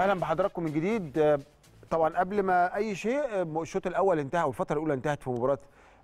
أهلا بحضراتكم من جديد. آه، طبعا قبل ما اي شيء آه، الشوط الأول انتهى والفترة الاولى انتهت في مباراة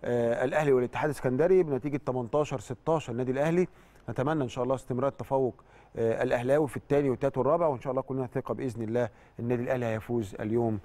آه، الاهلي والاتحاد السكندري بنتيجة 18 16 النادي الاهلي. نتمنى ان شاء الله استمرار التفوق الاهلاوي في الثاني والثالث والرابع وان شاء الله كلنا ثقة بإذن الله النادي الاهلي هيفوز اليوم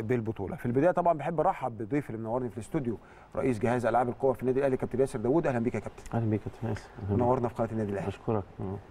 بالبطولة. في البداية طبعا بحب ارحب بضيف اللي منورني في الاستوديو رئيس جهاز العاب القوى في النادي الاهلي كابتن ياسر داوود. أهلا بيك يا كابتن. أهلا بيك يا كابتن ياسر. منورنا في قناة النادي الاهلي. أشكرك.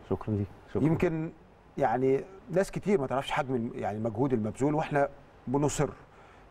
شكرا ليك. شكرا. يمكن يعني ناس كتير ما تعرفش حجم يعني المجهود المبذول وإحنا بنصر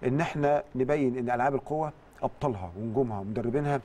إن إحنا نبين إن ألعاب القوة أبطالها ونجومها ومدربينها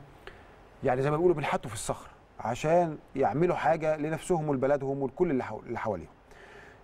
يعني زي ما بيقولوا بينحتوا في الصخر عشان يعملوا حاجة لنفسهم ولبلدهم ولكل اللي حو- اللي حواليهم.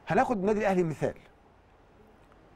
هناخد النادي الأهلي مثال.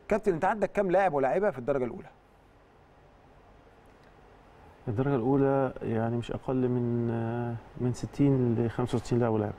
كابتن أنت عندك كام لاعب ولاعيبة في الدرجة الأولى؟ الدرجة الأولى يعني مش أقل من من 60 ل 65 لاعب ولاعب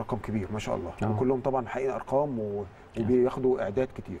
رقم كبير ما شاء الله. آه. وكلهم طبعا محققين أرقام و- وبياخدوا إعداد كتير.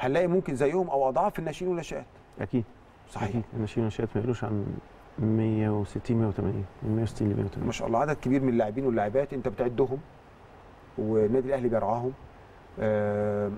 هنلاقي ممكن زيهم أو أضعاف الناشئين والناشئات. أكيد. صحيح. أكيد. الناشئين والناشئات ما يقلوش عن 160 180 من 160 ل 180 ما شاء الله. عدد كبير من اللاعبين واللاعبات أنت بتعدهم والنادي الأهلي بيرعاهم. آه،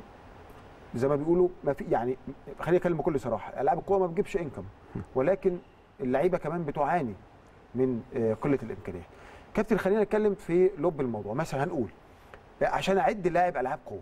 زي ما بيقولوا ما في يعني خليني أتكلم بكل صراحة ألعاب القوة ما بتجيبش انكم ولكن اللعيبة كمان بتعاني من آه، قلة الإمكانيات. كابتن خلينا نتكلم في لب الموضوع. مثلا هنقول عشان أعد لاعب ألعاب قوة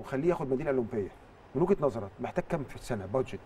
وخليه ياخد مدينه اولمبيه من وجهة نظرك محتاج كام في السنة؟ بادجت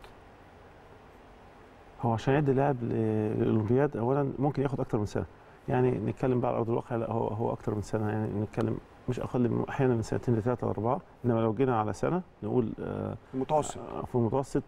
هو عشان يعد لاعب للأولمبياد اولا ممكن ياخد أكتر من سنة. يعني نتكلم بقى على أرض الواقع لا هو هو أكتر من سنة. يعني نتكلم مش أقل من أحيانا من سنتين لثلاثه لاربعه إنما لو جينا على سنة نقول آه، المتوسط. آه، في المتوسط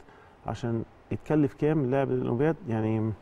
عشان يتكلف كام اللاعب للأولمبياد؟ يعني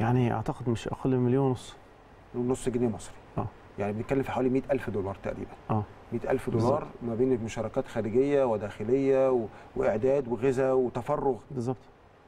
يعني أعتقد مش أقل من مليون ونص. نص جنيه مصري. آه. يعني بنتكلم في حوالي 100000 دولار تقريبا. آه. 100000 دولار ما بين مشاركات خارجية وداخلية و... وإعداد وغذاء وتفرغ. بالظبط.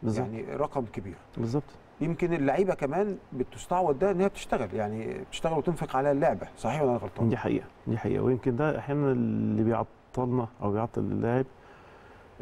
بالظبط. يعني رقم كبير. بالظبط. يمكن اللعيبة كمان بتستعوض ده ان هي بتشتغل. يعني بتشتغل وتنفق على اللعبة. صحيح ولا أنا غلطان؟ دي حقيقة. دي حقيقة. ويمكن ده إحيانا اللي بيعطلنا أو بيعطل اللاعب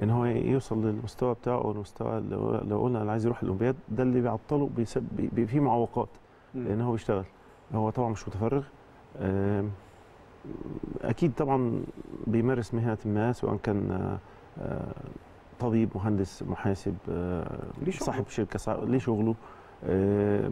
إن هو يوصل للمستوى بتاعه أو المستوى اللي لو قلنا أنا عايز يروح الأولمبياد ده اللي بيعطله بيسبب بي في معوقات لأن هو بيشتغل. هو طبعا مش متفرغ. أكيد طبعا بيمارس مهنة ما سواء كان آه، آه، طبيب مهندس محاسب آه، ليه. صاحب شركة صاحب ليه شغله؟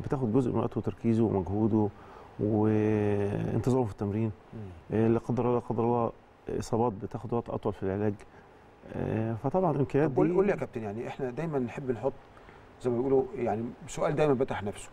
بتاخد جزء من وقته وتركيزه ومجهوده وانتظامه في التمرين. لا قدر الله قدر الله إصابات بتاخد وقت أطول في العلاج. فطبعا الامكانيات دي قول لي يا كابتن يعني إحنا دايما نحب نحط زي ما بيقولوا يعني سؤال دايما بيطرح نفسه.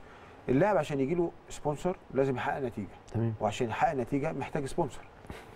اللاعب عشان يجي له sponsor لازم يحقق نتيجة. تمام. وعشان يحقق نتيجة محتاج sponsor.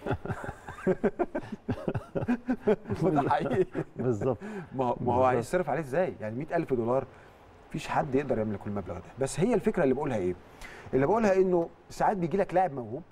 ده حقيقي. بالظبط. ما هو. هيصرف عليه إزاي؟ يعني 100000 دولار مفيش حد يقدر يملك المبلغ ده، بس هي الفكرة اللي بقولها إيه؟ اللي بقولها انه ساعات بيجي لك لاعب موهوب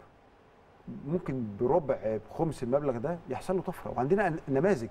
ممكن بربع بخمس المبلغ ده يحصل له طفرة. وعندنا نماذج.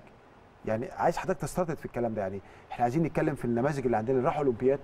يعني عايز حضرتك تستطرد في الكلام ده. يعني إحنا عايزين نتكلم في النماذج اللي عندنا. اللي راحوا أولمبياد.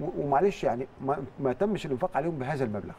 ومعلش يعني ما, ما تمش الانفاق عليهم بهذا المبلغ.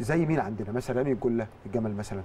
زي مين عندنا؟ مثلا رامي الجله الجمل مثلا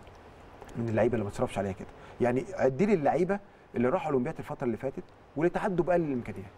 من اللعيبة اللي ما تصرفش عليها كده. يعني عدي لي اللعيبة اللي راحوا أولمبياد الفترة اللي فاتت واللي تعدوا بقلل الإمكانيات.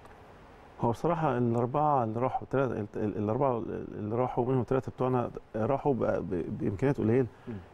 هو بصراحة الأربعة اللي راحوا ثلاثة الأربعة اللي راحوا منهم ثلاثة بتوعنا راحوا بإمكانيات قليلة.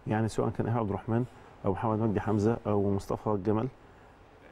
يعني سواء كان إيهاب عبد الرحمن أو محمد مجدي حمزة أو مصطفى الجمل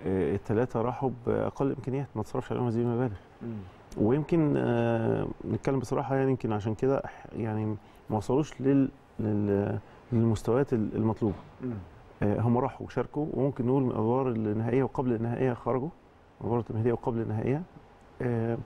آه، الثلاثة راحوا بأقل إمكانيات ما تصرفش عليهم هذه المبالغ ويمكن آه، نتكلم بصراحة يعني يمكن عشان كده يعني ما وصلوش لل لل- للمستويات المطلوبة. مم. آه، هم راحوا وشاركوا وممكن نقول من الادوار النهائية وقبل النهائية خرجوا الادوار التمهيدية وقبل النهائية. آه،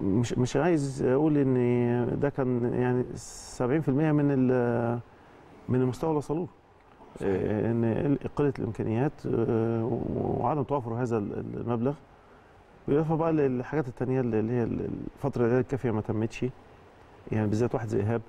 مش مش عايز أقول إن ده كان يعني 70% من من المستوى اللي وصلوا إن قلة الإمكانيات وعدم توافر هذا المبلغ. بالاضافه بقى للحاجات التانية اللي هي الفترة اللي الكافية ما تمتش يعني بالذات واحد زي إيهاب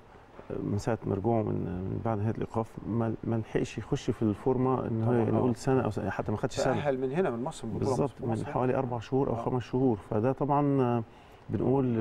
من ساعة ما رجوعه من من بعد نهاية الايقاف ما ما لحقش يخش في الفورمة إن هو. نقول سنة أو سنة حتى ما خدش سنة تأهل من هنا من مصر من بالظبط من. حوالي أربع شهور أو آه. خمس شهور فده طبعا بنقول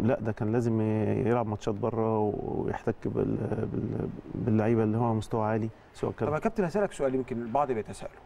لأ ده كان لازم يلعب ماتشات بره ويحتك بال- بال- باللعيبة اللي هو مستوى عالي سواء طب يا كان كابتن هسألك سؤال يمكن البعض بيتساءلوا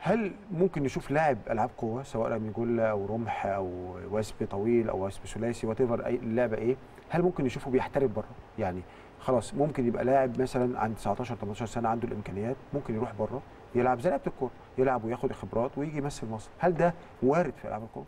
هل ممكن نشوف لاعب ألعاب قوة سواء رمي أو رمح أو وثب طويل أو وثب ثلاثي whatever أي اللعبة إيه هل ممكن نشوفه بيحترف بره؟ يعني خلاص ممكن يبقى لاعب مثلا عند 19 18 سنة عنده الإمكانيات ممكن يروح بره يلعب زي لعيبه الكورة يلعب وياخد الخبرات ويجي يمثل مصر. هل ده وارد في ألعاب الكورة؟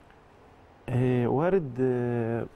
آه، وارد آه،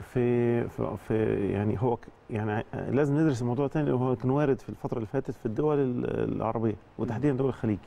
في في, في يعني هو يعني لازم ندرس الموضوع تاني هو كان وارد في الفترة اللي فاتت في الدول ال- العربية وتحديدا دول الخليج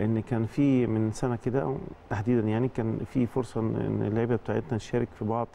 إن كان في من سنة كده تحديدا يعني كان في فرصة ان إن اللعيبة بتاعتنا تشارك في بعض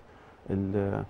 ال-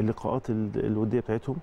اللقاءات ال- الودية بتاعتهم.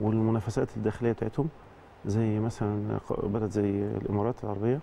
والمنافسات الداخلية بتاعتهم زي مثلا بلد زي الإمارات العربية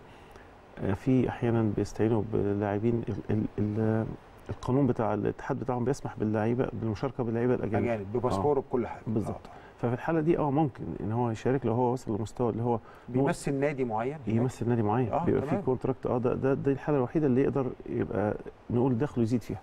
آه، في أحيانا بيستعينوا بلاعبين ال- ال- ال- القانون بتاع الاتحاد بتاعهم بيسمح باللعيبة بالمشاركة باللعيبة الأجانب أجانب بباسبور وبكل حاجة بالظبط. ففي الحالة دي آه ممكن إن هو يشارك لو هو وصل لمستوى اللي هو بيمثل نادي معين هناك؟ يمثل نادي معين آه، بيبقى. فيه كونتراكت آه ده ده دي الحالة الوحيدة اللي يقدر يبقى نقول دخله يزيد فيها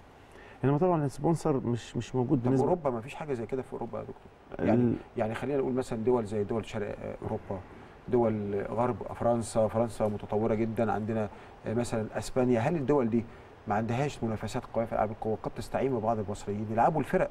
إنما طبعا السبونسر مش مش موجود بالنسبة أوروبا ما فيش حاجة زي كده في أوروبا يا دكتور يعني ال- يعني خلينا نقول مثلا دول زي دول شرق أوروبا دول غرب فرنسا فرنسا متطورة جدا عندنا مثلا إسبانيا هل الدول دي ما عندهاش منافسات قوية في ألعاب القوة قد تستعين ببعض المصريين يلعبوا الفرق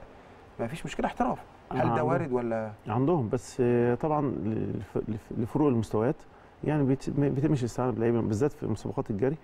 ما فيش مشكلة احتراف. هل ده وارد ولا؟ عندهم بس آه، طبعا لف- لف- لفروق المستويات يعني بيت- ما بيتمش الاستعانه باللعيبه بالذات في مسابقات الجري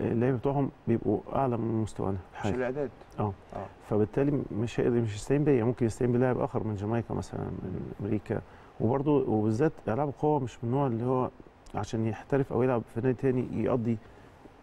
آه، اللعيبة بتوعهم بيبقوا أعلى من مستوانا الحالي الإعداد. آه. آه. فبالتالي مش هيقدر مش يستعين بيا. ممكن يستعين بلاعب آخر من جامايكا مثلا من أمريكا. وبرضه وبالذات ألعاب القوة مش من النوع اللي هو عشان يحترف أو يلعب في نادي تاني يقضي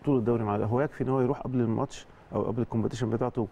طول الدوري معاه. هو يكفي إن هو يروح قبل الماتش أو قبل ال competition بتاعته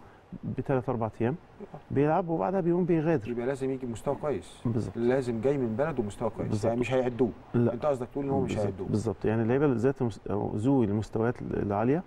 بثلاث أربع أيام بيلعب وبعدها بيوم بيغادر. يبقى لازم يجي بمستوى كويس. بالظبط. لازم جاي من بلده مستوى كويس. بالظبط. يعني مش هيعدوه. لا. أنت قصدك تقول إن هو مش هيعدوه. بالظبط. يعني اللعيبة ذات ذوي المستويات العالية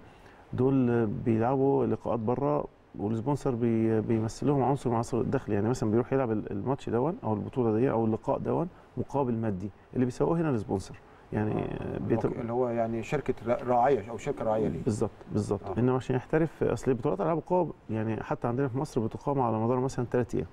دول بيلعبوا لقاءات بره وال sponsor بي بيمثلهم عنصر من عناصر الدخل. يعني مثلا بيروح يلعب الماتش ده دون أو البطولة دي أو اللقاء دون مقابل مادي اللي بيسووه هنا ال sponsor. يعني بيتم اللي هو يعني شركة را- راعية أو شركة راعية ليه بالظبط بالظبط. آه. إنما عشان يحترف أصل بطولات ألعاب القوى يعني حتى عندنا في مصر بتقام على مدار مثلا ثلاث أيام.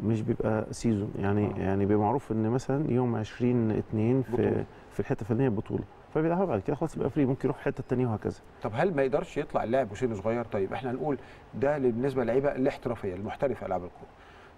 مش بيبقى season يعني آه. يعني بيبقى معروف إن مثلا يوم 20 2 في بطولة. في الحتة الفنيه بطولة. فبيلعبها بعد كده خلاص يبقى free ممكن يروح الحته الثانية وهكذا. طب هل ما يقدرش يطلع اللاعب وسنه صغير؟ طيب إحنا هنقول ده بالنسبة للعيبة الاحترافية المحترفه ألعاب الكوره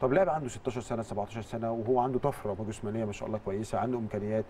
طب لاعب عنده 16 سنة 17 سنة وهو عنده طفرة جسمانيه ما شاء الله كويسة عنده إمكانيات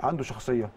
عنده شخصية.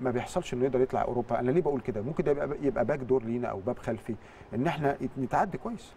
ما بيحصلش إنه يقدر يطلع أوروبا. أنا ليه بقول كده؟ ممكن ده يبقى يبقى back door لينا أو باب خلفي. إن إحنا نتعدي كويس.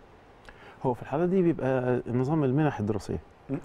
هو في الحالة دي بيبقى نظام المنح الدراسية?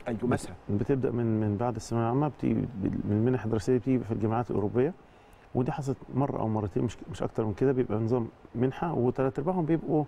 أيوه مثلا. بتبدأ من من بعد الثانوية العامة بتيجي من المنح الدراسية بتيجي في الجامعات الأوروبية. ودي حصلت مرة أو مرتين مش مش أكتر من كده. بيبقى نظام منحة وثلاث أرباعهم بيبقوا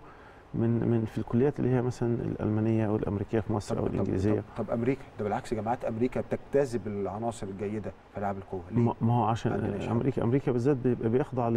من من في الكليات اللي هي مثلا الألمانية أو الأمريكية في مصر طب, أو طب, الإنجليزية. طب, طب أمريكا ده بالعكس جامعات أمريكا بتجتذب العناصر الجيدة في العاب القوة. ليه؟ ما هو عشان. أمريكا أمريكا بالذات بيبقى بيخضع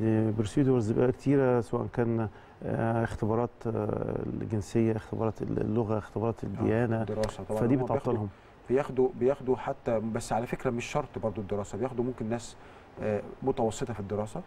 لبروسيدورز بقى كتيرة سواء كان آه، اختبارات آه، الجنسية اختبارات اللغة اختبارات الديانة. الدراسة طبعا. فدي بتعطلهم. بياخدوا بياخدوا حتى بس على فكرة مش شرط برضو الدراسة بياخدوا ممكن ناس آه، متوسطة في الدراسة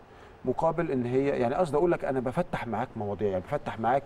مقابل إن هي يعني قصدي أقول لك أنا بفتح معاك مواضيع يعني بفتح معاك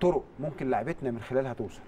طرق ممكن لعبتنا من خلالها توصل.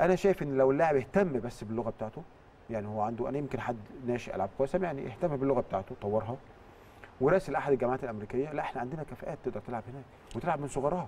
أنا شايف إن لو اللاعب اهتم بس باللغة بتاعته يعني هو عنده أنا يمكن حد ناشئ ألعاب كويسة يعني اهتم باللغة بتاعته طورها وراسل أحد الجامعات الأمريكية لا إحنا عندنا كفاءات تقدر تلعب هناك وتلعب من صغرها.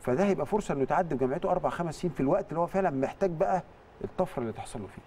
فده هيبقى فرصة إنه يتعدي بجامعته أربع خمس سنين في الوقت اللي هو فعلا محتاج بقى الطفرة اللي تحصل له فيه.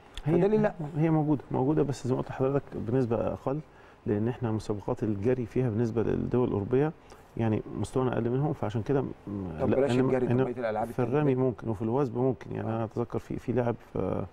ليه لا؟ هي موجودة موجودة بس زي ما قلت لحضرتك بنسبة أقل. لأن إحنا مسابقات الجري فيها بالنسبة للدول الأوروبية يعني مستوانا أقل منهم فعشان كده طب لا، بلاش الجري بقية الألعاب في. الرمي ممكن وفي الوثب ممكن يعني آه. أنا أتذكر في في لاعب في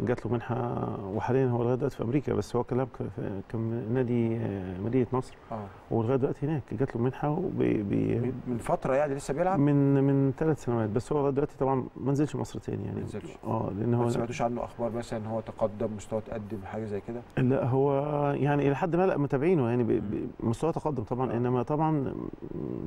جات له منحة وحاليا هو لغاية دلوقتي في أمريكا بس هو كان في- كان نادي آه، مدينة نصر. آه. ولغايه دلوقتي هناك. جات له منحة وبي بي من فترة يعني لسه بيلعب؟ من من ثلاث سنوات. بس هو لغاية دلوقتي طبعا ما نزلش مصر تاني يعني. ما نزلش. آه لأن هو ما سمعتوش عنه أخبار مثلا إن هو تقدم مستوى تقدم حاجة زي كده؟ لا هو يعني إلى حد ما لا متابعينه يعني مستوى تقدم طبعا. آه. إنما طبعا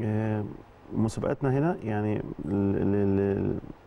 آه، مسابقاتنا هنا يعني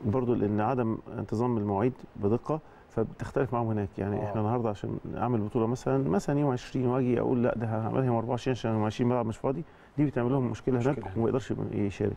برضه لأن عدم انتظام المواعيد بدقة فبتختلف معاهم هناك. يعني آه. إحنا النهارده عشان أعمل بطولة مثلا مثلا يوم 20 وأجي أقول لأ ده هعملها يوم 24 عشان يوم 20 بلعب مش فاضي دي بتعمل لهم مشكلة هناك مشكلة. وما يقدرش يشارك.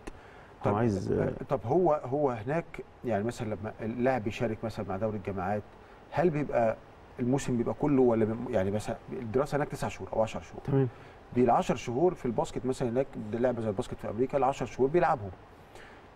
هو عايز آه، طب هو هو هناك يعني مثلا لما اللاعب بيشارك مثلا مع دوري الجامعات هل بيبقى الموسم بيبقى كله ولا يعني مثلا الدراسة هناك تسع شهور أو 10 شهور؟ تمام. دي ال 10 شهور في الباسكت مثلا هناك ده لعبة زي الباسكت في أمريكا ال 10 شهور بيلعبهم.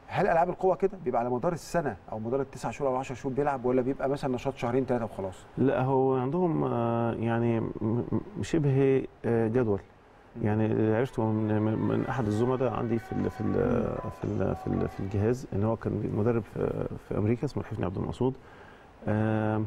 هل ألعاب القوة كده بيبقى على مدار السنة أو مدار التسع شهور أو 10 شهور بيلعب ولا بيبقى مثلا نشاط شهرين ثلاثة وخلاص؟ لا هو عندهم آه، يعني شبه آه، جدول. يعني عرفته من, من, أحد الزملاء عندي في ال في ال في ال في, ال في الجهاز إن هو كان مدرب في, أمريكا اسمه الحفني عبد المقصود. آم،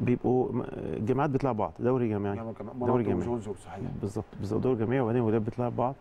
بيبقوا الجامعات بتلعب بعض دوري جامعي. دوري صحيح. بالظبط بالظبط دوري جامعي وبعدين ولاد بتلعب بعض.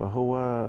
فهو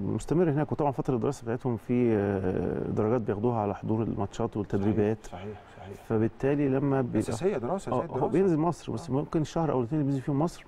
مستمر, هناك وطبعا فترة الدراسة بتاعتهم في آه، درجات بياخدوها على حضور الماتشات والتدريبات. صحيح صحيح, صحيح. فبالتالي لما بيبقى اساسيه دراسة زي هو الدراسه بينزل مصر بس آه. ممكن الشهر أو الاثنين اللي بينزل فيهم مصر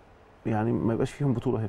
يعني ما يبقاش فيهم بطولة هنا.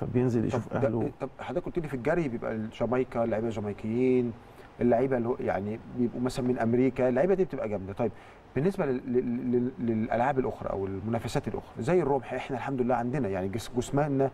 فبينزل يشوف أهله. طب حضرتك قلت لي في الجري بيبقى الجامايكا اللعيبة الجامايكيين اللعيبة اللي هو يعني بيبقوا مثلا من أمريكا اللعيبة دي بتبقى جامدة. طيب بالنسبة لل- لل- لل- للألعاب الأخرى أو المنافسات الأخرى زي الرمح إحنا الحمد لله عندنا يعني جس- جسماننا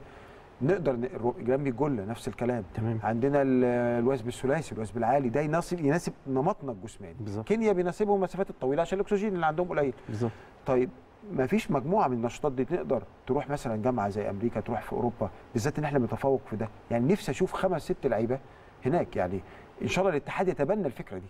نقدر جنبي الجله نفس الكلام. تمام. عندنا ال- الوثب الثلاثي الوثب العالي ده يناسب يناسب نمطنا الجسماني. كينيا بيناسبهم المسافات الطويلة عشان الأكسجين اللي عندهم قليل. بالظبط. طيب ما فيش مجموعة من النشاطات دي تقدر تروح مثلا جامعة زي أمريكا تروح في أوروبا بالذات إن إحنا بنتفوق في ده؟ يعني نفسي أشوف خمس ست لعيبة هناك. يعني إن شاء الله الاتحاد يتبنى الفكرة دي.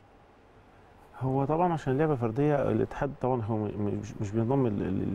هو طبعا عشان اللعبه فردية الاتحاد طبعا هو مش مش بينضم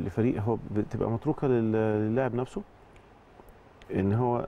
لفريق هو بتبقى متروكة لل- للاعب نفسه. إن هو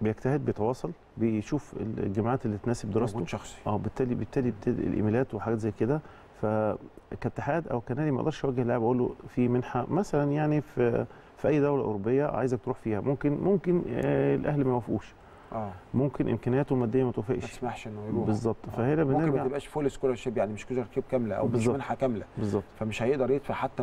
بيجتهد بيتواصل بيشوف الجامعات اللي تناسب دراسته. شخصي. آه بالتالي بالتالي بتدي الإيميلات وحاجات زي كده. فكاتحاد أو كنادي ما أقدرش أوجه لاعب أقول له في منحة مثلا يعني في في أي دولة أوروبية عايزك تروح فيها. ممكن ممكن آه الاهلي ما يوافقوش. آه. ممكن إمكانياته المادية ما ما توافقش تسمحش إنه يروح. بالظبط. آه. فهنا ممكن ما بنرجع تبقاش full scholarship يعني مش scholarship كاملة أو مش بالظبط. منحة كاملة. بالظبط. فمش هيقدر يدفع حتى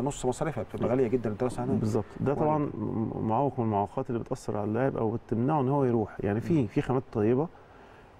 نص مصاريفها بتبقى غالية جدا الدراسة هناك. بالظبط. ده طبعا معوق من المعوقات اللي بتأثر على اللاعب أو بتمنعه إن هو يروح. يعني في في خامات طيبة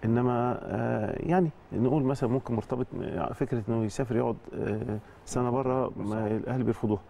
إنما آه يعني نقول مثلا ممكن مرتبط م- فكرة إنه يسافر يقعد آه سنة بره ما. الأهل بيرفضوها.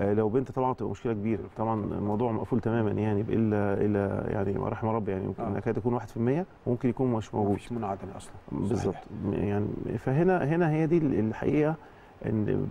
آه. لو بنت طبعا تبقى مشكلة كبيرة طبعا الموضوع مقفول تماما يعني الا إلا يعني رحم ربي يعني ممكن آه. يكاد يكون 1% وممكن يكون مش موجود فيش منع عدمي أصلا بالظبط. يعني فهنا هنا هي دي الحقيقة إن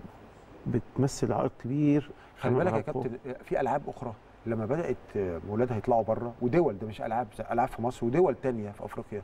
بتمثل عائق كبير خلي بالك يا. كابتن في ألعاب أخرى لما بدأت ولادها يطلعوا بره ودول ده مش ألعاب ألعاب في مصر ودول تانية في أفريقيا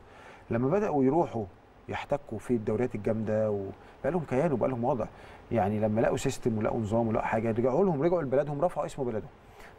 لما بدأوا يروحوا يحتكوا في الدوريات الجامدة وبقى لهم كيان وبقى لهم وضع يعني لما لقوا سيستم ولقوا نظام ولقوا حاجة رجعوا لهم رجعوا لبلدهم رفعوا اسم بلدهم.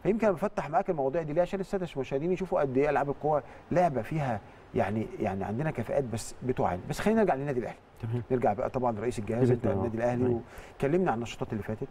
فيمكن أنا بفتح معاك المواضيع دي ليه؟ عشان السادة المشاهدين يشوفوا قد إيه ألعاب القوى لعبة فيها يعني يعني عندنا كفاءات بس بتعاني. بس خلينا نرجع للنادي الأهلي. تمام. نرجع بقى طبعا رئيس الجهاز آه. النادي الأهلي. وكلمنا عن النشاطات اللي فاتت.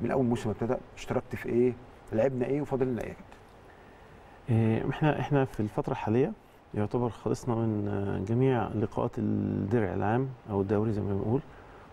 من أول موسم ابتدى اشتركت في إيه لعبنا إيه وفاضل لنا إيه؟ إيه، إحنا إحنا في الفترة الحالية يعتبر خلصنا من آه، جميع لقاءات الدرع العام أو الدوري زي ما بنقول.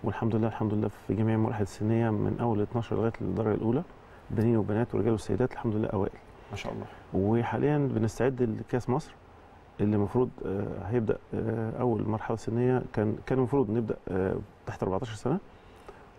والحمد لله الحمد لله في جميع المراحل السنية من أول 12 لغاية الدرجة الأولى بنين وبنات ورجال وسيدات الحمد لله أوائل. ما شاء الله. وحاليا بنستعد لكأس مصر اللي المفروض آه، هيبدأ آه، أول مرحلة سنية. كان كان المفروض نبدأ آه، تحت 14 سنة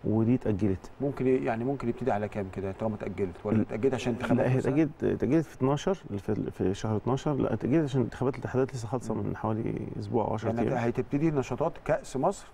ودي اتأجلت. ممكن يعني ممكن يبتدي على كام كده؟ طالما اتأجلت ولا لا. اتأجلت عشان انتخابات لا هي؟ اتأجلت اتأجلت في 12 في في شهر 12 لا اتأجلت عشان انتخابات الاتحادات لسه خالصة من حوالي أسبوع أو 10 يعني أيام. هتبتدي نشاطات كأس مصر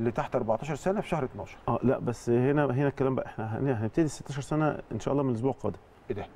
اللي تحت 14 سنة في شهر 12 آه لا بس هنا هنا الكلام بقى. إحنا هن- هنبتدي 16 سنة إن شاء الله من الأسبوع القادم. إيه ده؟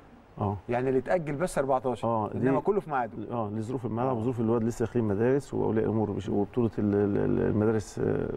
آه. يعني اللي اتأجل بس 14 آه إنما كله في ميعاده. آه لظروف الملعب وظروف الواد لسه داخلين مدارس وأولياء امور مش- وبطولة ال- ال- المدارس آه،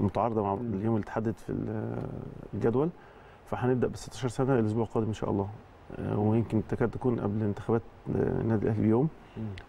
متعارضة مع. اليوم اللي اتحدد في ال- الجدول. فهنبدأ ب 16 سنة الأسبوع القادم إن شاء الله. آه، ويمكن تكاد تكون قبل انتخابات آه، النادي الأهلي بيوم.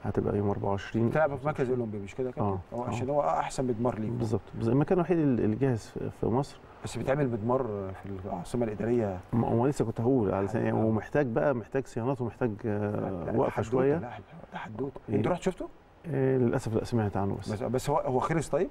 هتبقى يوم 24 بتلعب في مركز اولمبي مش كده كابتن آه، هو آه. عشان هو أحسن مدمار ليك بالظبط. المكان الوحيد اللي جاهز في- مصر بس بيتعمل مدمار في العاصمة الإدارية ما هو لسه كنت هقول على. سنة ومحتاج بقى محتاج صيانات ومحتاج آه، وقفة شوية لا ده حدوتة إيه. أنت رحت شفته؟ آه، للأسف لا سمعت عنه بس بس بس هو هو خلص طيب؟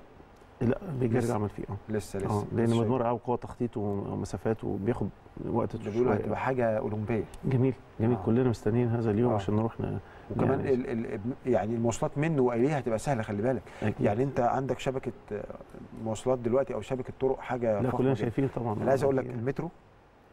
لا. يرجع عمل فيه آه لسه لسه آه لأن مدمار قوي قوه تخطيط ومسافات وبياخد وقت بيقولوا. هتبقى حاجة أولمبية جميل جميل آه. كلنا مستنيين هذا اليوم آه. عشان نروح. وكمان يعني- ال ال يعني المواصلات منه واليه هتبقى سهلة خلي بالك أكيد. يعني أنت عندك شبكة آه، مواصلات دلوقتي أو شبكة طرق حاجة لا كلنا. شايفين طبعا أنا عايز أقول لك المترو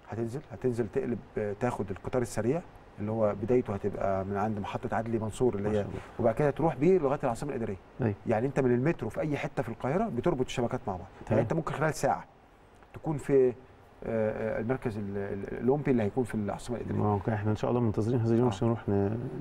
هتنزل هتنزل تقلب آه، تاخد القطار السريع اللي هو بدايته هتبقى من عند محطة عدلي منصور اللي هي. وبعد كده تروح بيه لغاية العاصمة الإدارية أيوة. يعني أنت من المترو في أي حتة في القاهرة بتربط الشبكات مع بعض. يعني أنت ممكن خلال ساعة تكون في المركز ال- ال- الأولمبي اللي هيكون في العاصمة الاداريه ما هو إحنا إن شاء الله منتظرين هذا اليوم آه. عشان نروح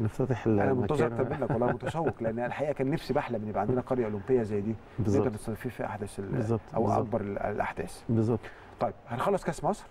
نفتتح أنا منتظر. أكتر منك والله متشوق لأن الحقيقة كان نفسي بحلم إن يبقى عندنا قرية أولمبية زي دي بالظبط نقدر نستضيف فيها احدث ال- بالظبط أو بالظبط. أكبر ال- الأحداث بالظبط طيب هنخلص كأس مصر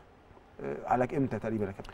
آه، على إمتى تقريبا يا كابتن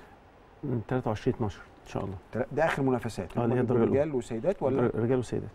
23 12 إن شاء الله. ده آخر منافسات. آه، اللي هي هم الدرجة رجال وسيدات ولا؟ رجال وسيدات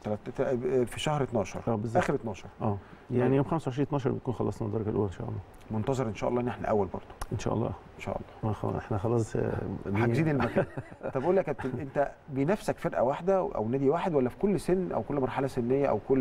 في شهر 12 آه بالظبط. آخر 12 آه. يعني يوم 25 12 بنكون خلصنا الدرجة الأولى إن شاء الله. منتظر إن شاء الله إن إحنا أول برضه. إن شاء الله. إن شاء الله. ما خلاص. إحنا خلاص آه، حاجزين المكان. طب أقول لك يا كابتن أنت بنفسك فرقة واحدة أو نادي واحد ولا في كل سن أو كل مرحلة سنية أو كل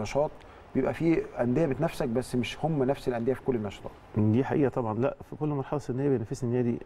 نشاط بيبقى في أندية بتنافسك بس مش هم نفس الأندية في كل النشاطات؟ دي حقيقة طبعا. لا في كل مرحلة سنية بينافسني النادي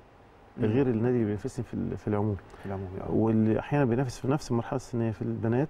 غير النادي اللي بينافسني في في العموم. في العموم يعني. واللي أحيانا بينافس في نفس المرحله السنيه في البنات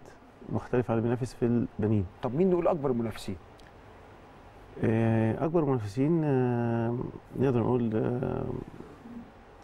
مختلف عن اللي بينافس في البنين. طب مين نقول أكبر المنافسين آه، أكبر منافسين آه، نقدر نقول آه،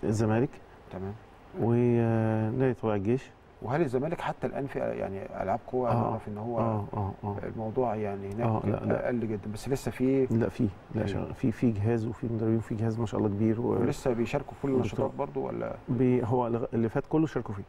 الزمالك تمام. ونادي طلائع الجيش. وهل الزمالك حتى الآن في يعني ألعاب قوة آه. نعرف إن هو آه آه آه الموضوع يعني هناك آه، لا، لا. أقل جدا بس لسه في لا في لا في. في جهاز وفي مدربين وفي جهاز ما شاء الله كبير و... ولسه بيشاركوا في كل. النشاطات برضو ولا بي هو اللي فات كله شاركوا فيه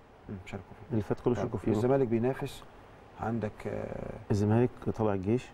شاركوا فيه اللي فات كله شاركوا فيه الزمالك بينافس عندك آه، الزمالك طلع الجيش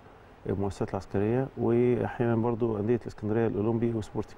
المؤسسات العسكرية واحيانا برضو أندية الإسكندرية الأولمبي وسبورتنج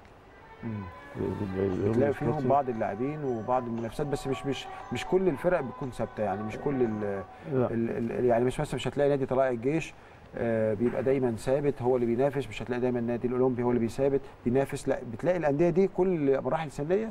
بتلاقي فيهم. بعض اللاعبين وبعض المنافسات بس مش مش مش كل الفرق بتكون ثابتة. يعني مش كل ال ال ال يعني مش مثلا مش هتلاقي نادي طلائع الجيش آه، بيبقى دايما ثابت هو اللي بينافس. مش هتلاقي دايما النادي الأولمبي هو اللي بيثابت بينافس. لا بتلاقي الأندية دي كل مراحل سنيه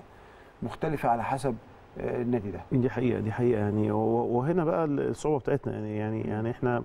مختلفة على حسب آه، النادي ده. دي حقيقة دي حقيقة. يعني وهنا بقى الصعوبة بتاعتنا. يعني يعني يعني إحنا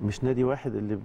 مش نادي واحد اللي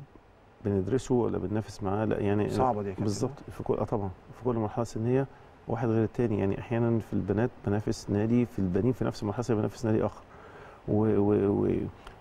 بندرسه ولا بننافس معاه لا يعني صعبة دي. بالظبط في كل آه طبعا في كل مرحلة سنية واحد غير التاني. يعني أحيانا في البنات بنافس نادي في البنين في نفس المرحلة بنافس نادي آخر. و و و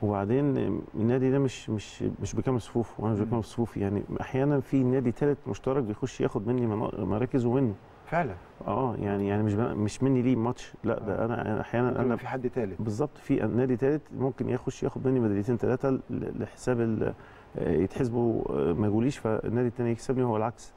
وبعدين النادي ده مش مش مش بكامل صفوفه وأنا مش. بكامل صفوفي. يعني أحيانا في نادي ثالث مشترك بيخش ياخد مني مراكز ومنه. فعلا. آه يعني يعني مش مش مني ليه ماتش لا ده أنا أنا أحيانا أنا في حد ثالث بالظبط في نادي ثالث ممكن يخش ياخد مني ميداليتين ثلاثة لحساب ال- آه، يتحسبوا آه، ما يجوليش فالنادي الثاني يكسبني هو العكس.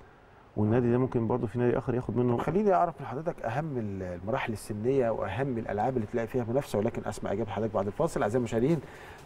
والنادي ده ممكن برضه في نادي آخر ياخد منه. خليني أعرف من حضرتك أهم المراحل السنية وأهم الألعاب اللي تلاقي فيها منافسة ولكن أسمع إجابة حضرتك بعد الفاصل. أعزائي المشاهدين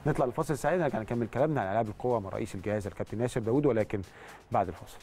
نطلع الفاصل سعيد نرجع نكمل كلامنا عن ألعاب القوة مع رئيس الجهاز الكابتن ياسر داوود ولكن بعد الفاصل.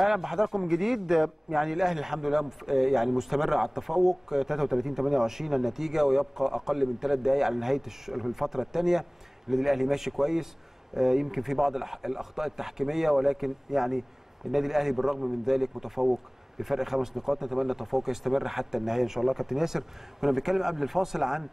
أهلا بحضراتكم من جديد. يعني الأهلي الحمد لله يعني مستمر على التفوق. 33 28 النتيجة ويبقى أقل من ثلاث دقائق على نهاية الفترة الثانية النادي الأهلي ماشي كويس. آه، يمكن في بعض الأخطاء التحكيمية ولكن يعني النادي الأهلي بالرغم من ذلك متفوق بفرق خمس نقاط. نتمنى التفوق يستمر حتى النهاية إن شاء الله. كابتن ياسر كنا بنتكلم قبل الفاصل عن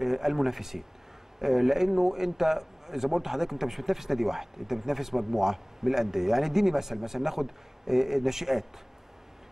آه، المنافسين. آه، لأنه أنت زي ما قلت لحضرتك أنت مش بتنافس نادي واحد أنت بتنافس مجموعة من الأندية. يعني اديني مثل مثلا ناخد آه، الناشئات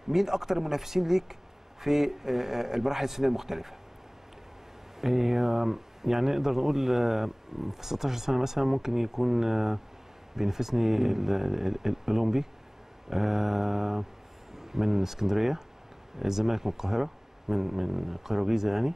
مين أكتر المنافسين ليك في آه، آه، المراحل السنية المختلفة؟ إيه، يعني نقدر نقول آه، في 16 سنة مثلا ممكن يكون آه، بينافسني الاولمبي آه، من اسكندرية الزمالك من القاهرة من من القاهرة وجيزة يعني.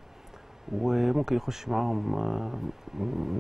وممكن يخش معاهم آه،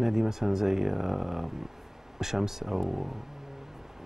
نادي مثلا زي آه، شمس أو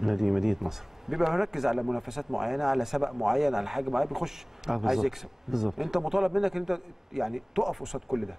نادي مدينة نصر. بيبقى مركز على منافسات معينة على سبق معين على حاجة معينة بيخش آه عايز يكسب. بالظبط. انت مطالب منك إن انت يعني تقف قصاد كل ده.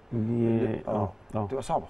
آه آه بتبقى صعبة.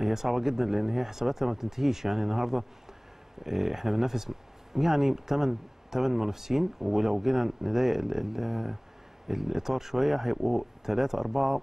هي صعبة جدا لأن هي حساباتها ما بتنتهيش. يعني النهاردة آه، إحنا بننافس يعني ثمان ثمان منافسين ولو جينا نضيق ال- ال- الإطار شوية هيبقوا ثلاثة أربعة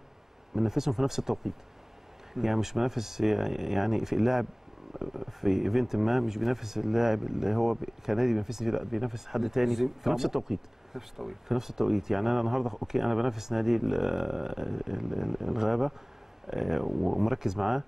بننافسهم في نفس التوقيت. يعني مش بنافس يعني في اللاعب في event ما مش بينافس اللاعب اللي هو كنادي بينافسني فيه لا بينافس حد تاني في نفس. التوقيت. نفس الطويل في نفس التوقيت. يعني أنا النهارده أوكي أنا بنافس نادي ال- ال- ال- الغابة آه، ومركز معاه.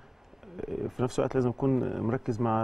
آه، في نفس الوقت لازم أكون مركز مع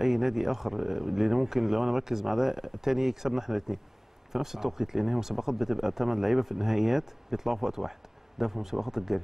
أي نادي آخر آه، لأن ممكن لو أنا مركز مع ده التاني يكسبنا إحنا الاثنين في نفس. التوقيت لأن هي مسابقات بتبقى ثمان لعيبة في النهائيات بيطلعوا في وقت واحد. ده في مسابقات الجري.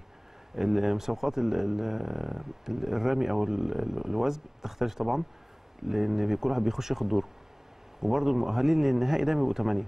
المسابقات ال- ال- ال- الرمي أو ال- ال- الوزن تختلف طبعا لأن بيكون واحد بيخش ياخد دوره. وبرده المؤهلين للنهائي دايما بيبقوا ثمانيه.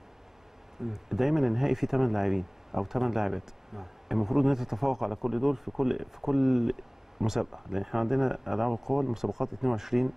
دايما النهائي فيه 8 لاعبين أو 8 لاعبات. نعم. المفروض إن أنت تتفوق على كل دول في كل في كل مسابقة. لأن إحنا عندنا ألعاب القوى المسابقات 22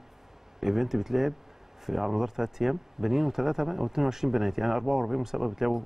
ايفنت بتلعب في على مدار ثلاث أيام. بنين وثلاثه و22 بنات. يعني 44 مسابقة بتلعبوا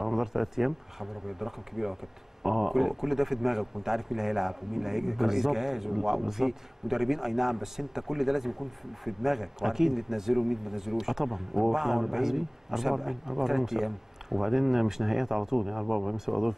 على مدار ثلاث أيام. خبر أبيض رقم كبير قوي يا كابتن آه كل, كل ده في دماغك وانت عارف مين اللي هيلعب ومين اللي هيجي كرئيس بالظبط. جهاز وفي. مدربين أي نعم بس انت كل ده لازم يكون في- دماغك وعارف. مين اللي تنزله ومين ما تنزلوش. آه طبعا. 44 حاسبين مسابقه 44 44 ثلاث مسابقه أيام. وبعدين مش نهائيات على طول يعني 44 مسابقه دول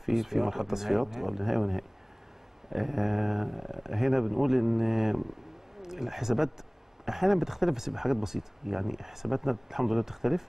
في في مرحلة تصفيات نهائي ونهائي آه هنا بنقول إن الحسابات أحيانا بتختلف بس بحاجات بسيطة. يعني حساباتنا الحمد لله بتختلف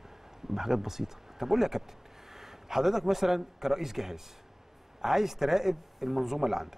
بحاجات بسيطة. طب قول لي يا كابتن حضرتك مثلا كرئيس جهاز عايز تراقب المنظومة اللي عندك.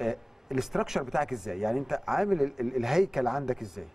آه الاستراكشر بتاعك إزاي؟ يعني أنت عامل ال- ال- الهيكل عندك إزاي؟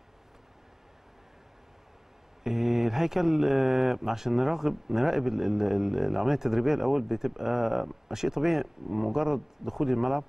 آه الهيكل آه عشان نراقب نراقب ال- ال- ال- العملية التدريبية الأول بتبقى شيء طبيعي مجرد دخول الملعب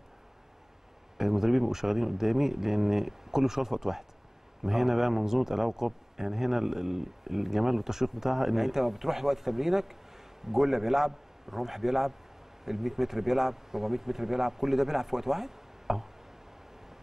المدربين بيبقوا شغالين قدامي لأن كله شغال في وقت واحد. ما. هنا بقى منظومة العاب يعني هنا ال- ال- الجمال والتشويق بتاعها يعني ان أنت لما بتروح وقت تمرينك جله بيلعب الرمح بيلعب ال 100 متر بيلعب 400 متر بيلعب كل ده بيلعب في وقت واحد؟ آه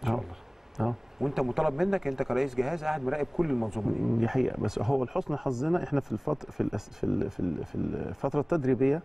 إن شاء الله. آه وأنت مطالب منك أنت كرئيس جهاز قاعد مراقب كل المنظومة دي. دي حقيقة. بس هو لحسن حظنا إحنا في الفترة في الأس- في ال- في ال- في الفترة التدريبية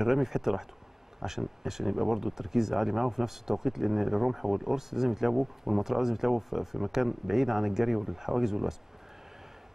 الرمي في حتة لوحده. عشان عشان يبقى برضو التركيز عالي معاه وفي نفس التوقيت لأن الرمح والقرص لازم يتلعبوا والمطرقة لازم يتلعبوا في مكان بعيد عن الجري والحواجز والوثب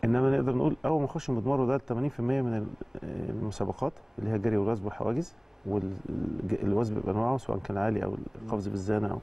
إنما نقدر نقول أول ما نخش مضمار وده 80% من ال- المسابقات اللي هي الجري والوثب والحواجز والوثب بانواعه سواء كان عالي أو القفز بالزانة أو.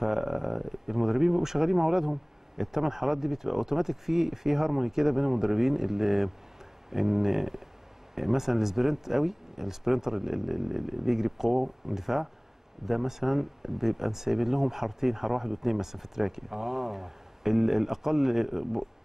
فالمدربين بيبقوا شغالين مع أولادهم. الثمان حالات دي بتبقى اوتوماتيك في في هارموني كده بين المدربين اللي إن مثلا ال sprint قوي ال sprinter اللي, بيجري بقوة اندفاع ده مثلا بيبقى سايبين لهم حارتين حارة واحد واثنين مثلا في ال track يعني. آه. الأقل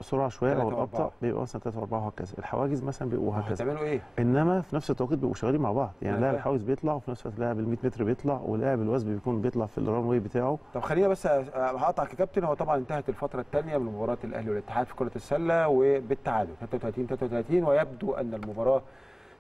سرعة شوية أو الأبطأ. بيبقى مثلا 3 و4 وهكذا. الحواجز مثلا بيبقوا هكذا. هتعملوا إيه؟ إنما في نفس التوقيت بيبقوا شغالين مع بعض. يعني لاعب. الحواجز بيطلع وفي نفس الوقت لاعب ال 100 متر بيطلع ولاعب الوثب بيكون بيطلع في الران واي بتاعه. طب خلينا بس أ- هقطعك يا كابتن. هو طبعا انتهت الفترة الثانية من مباراة الأهلي والاتحاد في كرة السلة وبالتعادل 33 33 ويبدو أن المباراة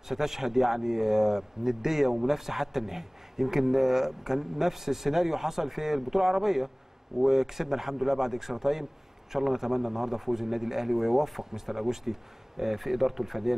ستشهد يعني آه، ندية ومنافسة حتى النهايه يمكن آه، كان نفس السيناريو حصل في البطولة العربية. وكسبنا الحمد لله بعد extra time إن شاء الله نتمنى النهارده فوز النادي الأهلي ويوفق مستر اجوستي آه، في إدارته الفنية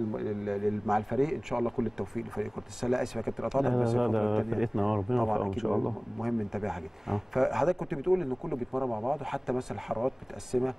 مع الفريق. إن شاء الله كل التوفيق لفريق كرة السلة. أسف يا كابتن لا قطعتك لا بس لا التانية. فرقتنا آه، ربنا طبعا إن شاء الله. مهم نتابعها جدا آه. فحضرتك كنت بتقول إن كله بيتمرن مع بعض وحتى مثلا الحارات متقسمة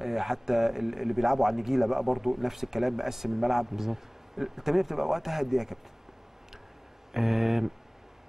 آه، حتى ال- اللي بيلعبوا على النجيلة بقى برضو نفس الكلام مقسم الملعب. بالظبط. التمرين بتبقى وقتها قد إيه يا كابتن؟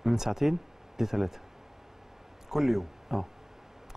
من ساعتين لثلاثه كل يوم.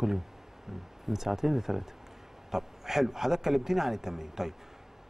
كل يوم. من ساعتين لثلاثة. طب حلو حضرتك كلمتني عن التمرين. طيب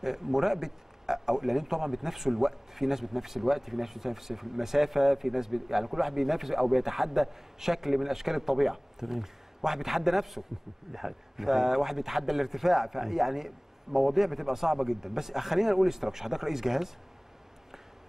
آه، مراقبة أو لأن أنتوا طبعا بتنافسوا الوقت في ناس بتنافس الوقت في ناس بتنافس المسافة في ناس بي... يعني كل واحد بينافس أو بيتحدى شكل من أشكال الطبيعة. تمام. واحد بيتحدى نفسه. فواحد بيتحدى الارتفاع فيعني مواضيع بتبقى صعبة جدا. بس خلينا نقول استراكشر حضرتك رئيس جهاز؟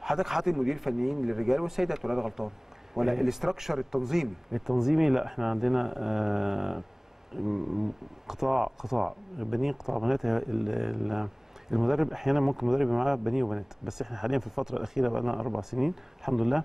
حضرتك حاطط مدير فنيين للرجال والسيدات ولا أنا غلطان؟ ولا إيه. الاستراكشر التنظيمي التنظيمي لا إحنا عندنا آه، قطاع قطاع بنين قطاع بنات المدرب أحيانا ممكن مدرب معاه بنين وبنات بس إحنا حاليا في الفترة الأخيرة بقى لنا أربع سنين الحمد لله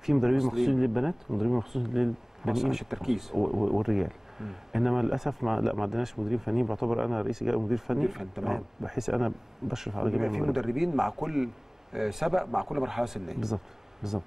في مدربين مخصوصين. للبنات ومدربين مخصوصين للبنين عشان التركيز والرجال مم. إنما للأسف ما لا ما عندناش مديرين فنيين بعتبر أنا رئيس جهاز مدير فني مدير فني، تمام. آه، بحيث أنا بشرف على جميع في مدربين مع كل آه، سبق مع كل مرحلة سنية بالظبط بالظبط.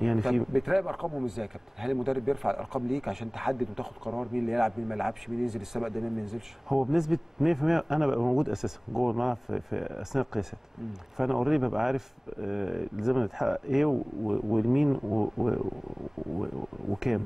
يعني طب في- بتراقب أرقامهم إزاي يا كابتن؟ هل المدرب بيرفع الأرقام ليك عشان تحدد وتاخد قرار مين اللي يلعب مين ما يلعبش مين ينزل السبق ده مين ما ينزلش؟ هو بنسبة 100% أنا ببقى موجود أساسا جوه الملعب في, في أثناء القياسات. فأنا اوريدي ببقى عارف آه، الزمن اللي اتحقق إيه و- و- والمين و- و- و- وكام.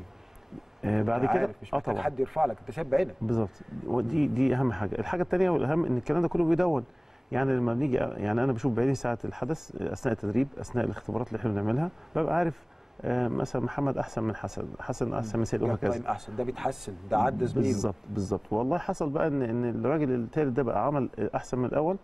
آه، بعد كده عارف مش آه محتاج حد يرفع لك أنت شايف بعينك. بالظبط. ودي دي أهم حاجة. الحاجة الثانية والأهم إن الكلام ده كله بيدون. يعني لما بنيجي يعني أنا بشوف بعيني ساعة الحدث أثناء التدريب أثناء الاختبارات اللي إحنا بنعملها ببقى عارف آه، مثلا محمد أحسن من حسن حسن أحسن من سيد وهكذا. تايم احسن ده بيتحسن ده عدى زميله. بالظبط بالظبط والله حصل بقى إن إن الراجل الثالث ده بقى عمل أحسن من الأول.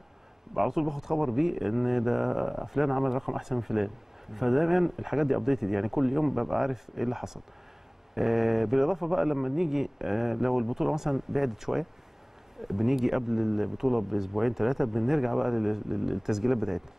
على طول باخد خبر بيه إن ده فلان عمل رقم أحسن من فلان. فدايما الحاجات دي updated يعني كل يوم ببقى عارف إيه اللي حصل. آه بالإضافة بقى لما نيجي آه لو البطولة مثلا بعدت شوية بنيجي قبل البطولة بأسبوعين ثلاثة بنرجع بقى لل- لل- للتسجيلات بتاعتنا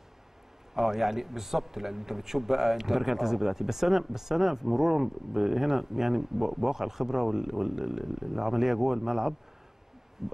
آه يعني بالظبط لأن انت بتشوف بقى انت برجع آه. التسجيل بتاعتي بس أنا بس أنا مرورا هنا يعني بواقع الخبرة والعملية جوه الملعب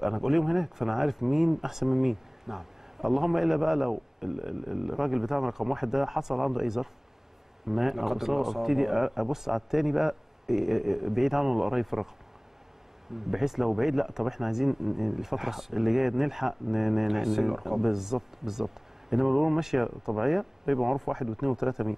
أنا بقول لهم هناك فأنا عارف مين أحسن من مين نعم اللهم إلا بقى لو ال- ال- الراجل بتاعنا رقم واحد ده حصل عنده أي ظرف ما أو أبتدي. أبص على التاني بقى بعيد عنه ولا قريب في الرقم. بحيث لو بعيد لا طب إحنا عايزين الفترة نحسن. اللي جاية نلحق. بالظبط بالظبط إنما الأمور ماشية طبيعية بيبقى معروف واحد واثنين وثلاثة مين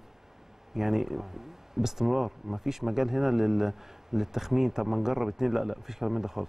يعني آه. باستمرار مفيش مجال هنا لل... للتخمين. طب ما نجرب اثنين لا لا مفيش كلام من ده خالص.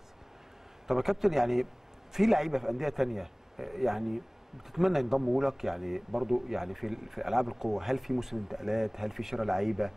طب يا كابتن يعني في لعيبة في أندية تانية آه، يعني بتتمنى ينضموا لك؟ يعني برضو يعني في في ألعاب القوة هل في موسم انتقالات؟ هل في شراء لعيبة؟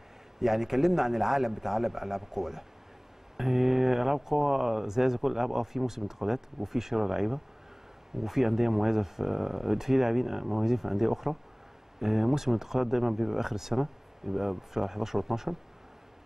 يعني كلمنا عن العالم بتاع العاب العاب القوة ده. ألعاب قوى زي زي كل الالعاب آه في موسم انتقالات وفي شراء لعيبة وفي أندية مميزة في في لاعبين مميزين في أندية أخرى. إيه، موسم الانتقالات دايما بيبقى آخر السنة بيبقى في شهر 11 و12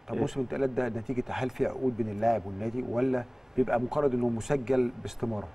طب. موسم الانتقالات ده نتيجة هل في عقود بين اللاعب والنادي ولا بيبقى مجرد إنه مسجل باستمارة؟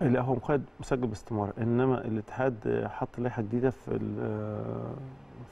لا هو مقيد مسجل باستمرار إنما الاتحاد حط لائحة جديدة في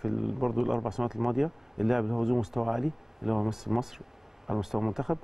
في برضه الأربع سنوات الماضية. اللاعب اللي هو ذو مستوى عالي اللي هو يمثل مصر. على مستوى المنتخب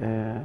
آه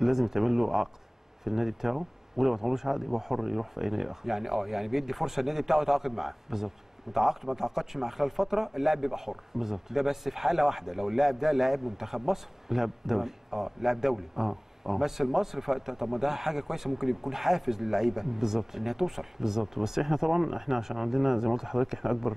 لازم يتعمل له عقد في النادي بتاعه ولو ما تعملوش عقد يبقى حر يروح في أي نادي آخر. يعني آه يعني بيدي فرصة النادي بتاعه يتعاقد معاه. بالظبط. متعاقد ما تعاقدش مع خلال فترة اللاعب بيبقى حر. بالظبط. ده بس في حالة واحدة لو اللاعب ده لاعب منتخب مصر. لاعب دولي. آه لاعب دولي. آه آه. مثل مصر. طب ما ده حاجة كويسة ممكن يكون حافز للعيبة بالظبط. إنها توصل. بالظبط. بس إحنا طبعا إحنا عشان عندنا زي ما قلت لحضرتك إحنا أكبر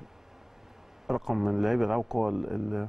رقم من لعيبة العاب القوى ال- ال-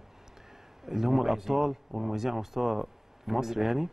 اللي هم. الأبطال والمميزين على مستوى مصر. يعني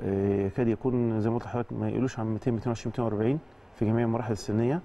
آه، يكاد يكون زي ما قلت لحضرتك ما يقولوش عن 200 220 240 في جميع المراحل السنية.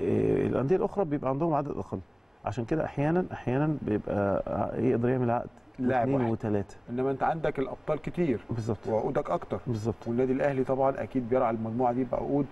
آه، الأندية الأخرى بيبقى عندهم عدد أقل. عشان كده أحيانا أحيانا بيبقى يقدر يعمل عقد لاعب وثلاثة. إنما أنت عندك الأبطال كتير. بالظبط. وعقودك أكتر. بالظبط. والنادي الأهلي طبعا أكيد بيرعى المجموعة دي بعقود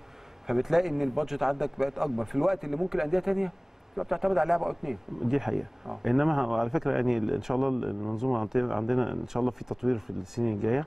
فبتلاقي إن البادجت عندك بقت أكبر. في الوقت اللي ممكن انديه تانية تبقى بتعتمد على لاعب أو اثنين دي الحقيقة آه. إنما على فكرة يعني إن شاء الله المنظومة عندنا إن شاء الله في تطوير في السنين الجاية.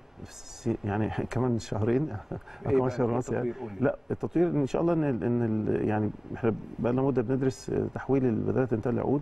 يعني كمان شهرين. أو كمان شهر ونص يعني لا التطوير إن شاء الله إن إن يعني إحنا بقى لنا مدة بندرس تحويل البدلات انتهى العقود.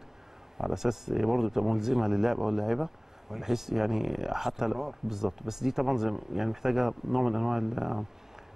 على أساس برضه تبقى ملزمة للاعب أو اللاعبه بحيث يعني حتى. بالظبط. بس دي طبعا زي يعني محتاجة نوع من أنواع ال-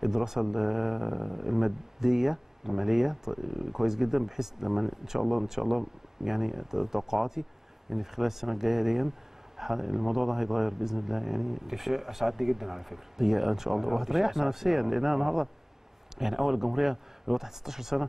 الدراسة ال- المادية. الماليه ط- كويس جدا بحيث لما إن شاء الله إن شاء الله يعني توقعاتي إن في خلال السنة الجاية دي الموضوع ده هيتغير بإذن الله يعني. شيء أسعدني جدا على فكرة. هي إن شاء الله. يعني وهتريحنا. نفسيا. لأن أنا النهارده يعني أول الجمهورية اللي هو تحت 16 سنة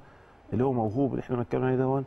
اللي هو موهوب اللي إحنا بنتكلم عليه ده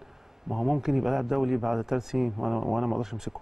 ما هو ممكن يبقى لاعب دولي بعد ثلاث سنين وأنا وأنا ما أقدرش أمسكه.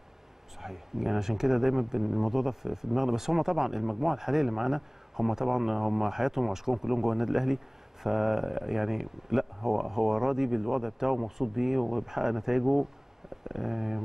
صحيح. يعني عشان كده دايما الموضوع ده في دماغنا. بس هم طبعا المجموعة الحالية اللي معانا هم طبعا هم حياتهم وعشقهم كلهم جوه النادي الأهلي. فيعني لا هو هو راضي بالوضع بتاعه ومبسوط بيه وبيحقق نتائجه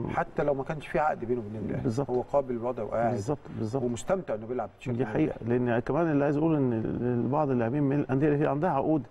حتى لو ما كانش في عقد بينه وبين النادي الاهلي بالظبط. هو قابل للوضع وقاعد. بالظبط بالظبط. ومستمتع إنه بيلعب بتيشيرت دي حقيقة. لأن كمان اللي عايز أقول إن بعض اللاعبين من الأندية اللي هي عندها عقود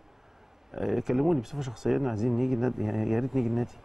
آه، كلموني بصفة شخصية إن عايزين نيجي النادي يعني يا ريت نيجي النادي.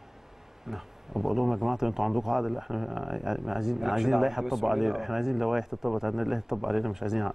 نعم. وبقول لهم يا جماعة طب أنتوا عندكم عقد؟ إحنا عايزين عايزين لائحه تطبق علينا. إحنا عايزين لوائح تطبق على النادي الاهلي تطبق علينا مش عايزين عقد.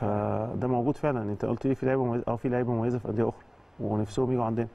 فده موجود فعلا. انت قلت لي في لعيبه مميزة آه في لعيبه مميزة في أندية أخرى ونفسهم يجوا عندنا.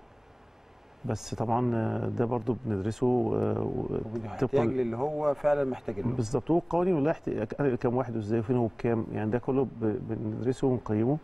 بس طبعا ده برضو بندرسه وبيحتاج للي هو فعلا محتاج له بالظبط. والقوانين واللائحه أنا كام واحد وازاي وفين وبكام يعني ده كله بندرسه ونقيمه.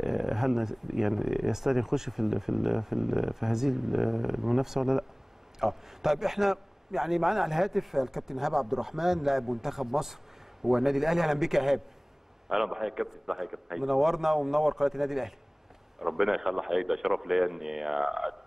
آه، هل يعني يستدعي نخش في ال في ال في, ال في هذه ال- المنافسة ولا لا؟ طيب إحنا يعني معانا على الهاتف الكابتن ايهاب عبد الرحمن لاعب منتخب مصر والنادي الأهلي. أهلا بك يا ايهاب أهلا بحضرتك يا كابتن ازي حضرتك يا كابتن؟ منورنا ومنور قناة النادي الأهلي. ربنا يخلي حضرتك ده شرف ليا إني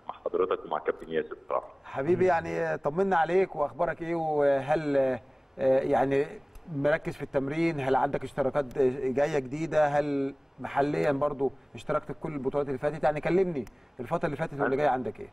مع حضرتك ومع كابتن ياسر بصراحة. حبيبي يعني طمنا عليك وأخبارك إيه؟ وهل آه، يعني مركز في التمرين؟ هل عندك اشتراكات جاية جديدة؟ هل محليا برضو اشتركت في كل البطولات اللي فاتت؟ يعني كلمني الفترة اللي فاتت واللي جاية عندك إيه؟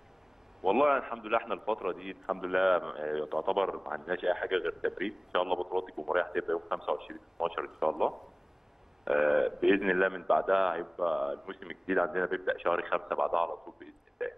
والله الحمد لله إحنا الفترة دي الحمد لله آه، تعتبر ما عندناش أي حاجة غير تمرين. إن شاء الله بطولات الجمهورية هتبقى يوم 25 12 إن شاء الله. بإذن الله من بعدها هيبقى الموسم الجديد عندنا بيبدأ شهر خمسة بعدها على طول بإذن الله.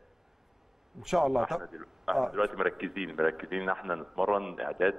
إن شاء الله. إحنا دلوقتي, آه. دلوقتي مركزين مركزين إن إحنا نتمرن إعداد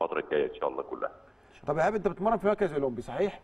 للفترة الجاية إن شاء الله كلها. طب ايهاب أنت بتتمرن في مركز أولمبي صحيح؟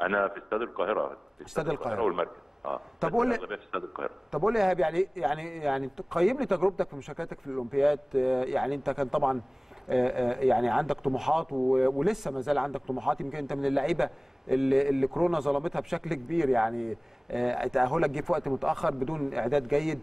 أنا في استاد القاهرة في استاد القاهرة. والمركز آه. طب قول لي- في استاد القاهرة. طب قول لي ايهاب يعني يعني يعني قيم لي تجربتك في مشاركاتك في الأولمبياد. آه، يعني أنت كان طبعا آه، آه، يعني عندك طموحات ولسه ما زال عندك طموحات. يمكن أنت من اللعيبة اللي, اللي كورونا ظلمتها بشكل كبير يعني آه، تاهلك جه في وقت متأخر بدون إعداد جيد.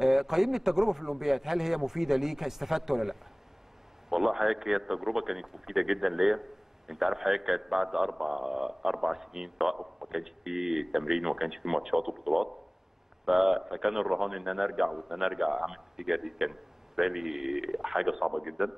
آه، قيم لي التجربة في الأولمبياد هل هي مفيدة ليك؟ استفدت ولا لا؟ والله حضرتك هي التجربة كانت مفيدة جدا ليا. أنت عارف حضرتك كانت بعد أربع أربع سنين توقف ما كانش فيه تمرين وما كانش فيه ماتشات وبطولات. فكان الرهان إن أنا أرجع وإن أنا أرجع أعمل نتيجة دي كان بالنسبة لي حاجة صعبة جدا.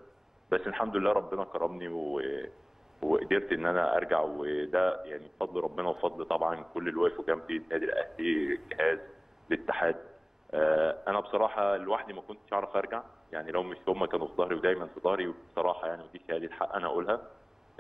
بس الحمد لله ربنا كرمني و... وقدرت إن أنا أرجع وده يعني بفضل ربنا وفضل طبعا كل اللي وقفوا جنبي النادي الاهلي الجهاز الاتحاد. آه، أنا بصراحة لوحدي ما كنتش أعرف أرجع. يعني لو مش هم كانوا في ظهري ودايما في ظهري بصراحة يعني ودي شهاده حق أنا أقولها.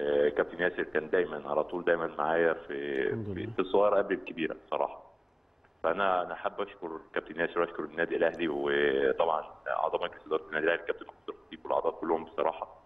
آه، كابتن ياسر كان دايما على طول دايما معايا في. في الصغيرة قبل الكبيرة بصراحة. فأنا أنا حابب أشكر كابتن ياسر وأشكر النادي الأهلي وطبعا أعضاء مجلس إدارة النادي الأهلي كابتن محمود الخطيب والأعضاء كلهم بصراحة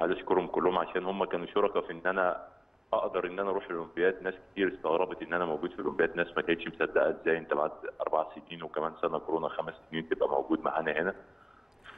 عايز أشكرهم كلهم عشان هم كانوا شركاء في إن أنا أقدر إن أنا أروح الأولمبياد. ناس كتير استغربت إن أنا موجود في الأولمبياد. ناس ما كانتش مصدقة إزاي أنت بعد أربع سنين وكمان سنة كورونا خمس سنين تبقى موجود معانا هنا.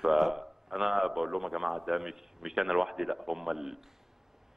فأنا بقول لهم يا جماعة ده مش مش أنا لوحدي لأ هم ال...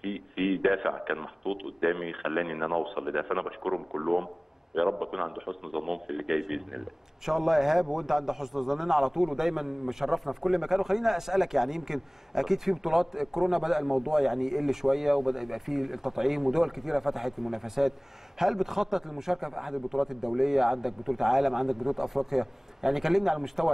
في في دافع كان محطوط قدامي خلاني إن أنا أوصل لده. فأنا بشكرهم كلهم. يا رب أكون عند حسن ظنهم في اللي جاي بإذن الله. إن شاء الله يا ايهاب وأنت عند حسن ظننا على طول ودايما مشرفنا في كل مكان. وخلينا أسألك يعني يمكن أكيد في بطولات كورونا بدأ الموضوع يعني يقل شوية وبدأ يبقى فيه التطعيم ودول كتيرة فتحت المنافسات. هل بتخطط للمشاركة في أحد البطولات الدولية؟ عندك بطولة عالم عندك بطولة أفريقيا. يعني كلمني على المستوى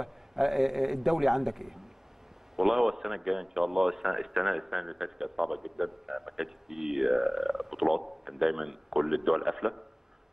آه، آه، الدولي عندك إيه؟ والله هو السنة الجاية إن شاء الله السنة السنة, اللي فاتت كانت صعبة جدا. ما كانش في آه، بطولات كان دايما كل الدول قافلة.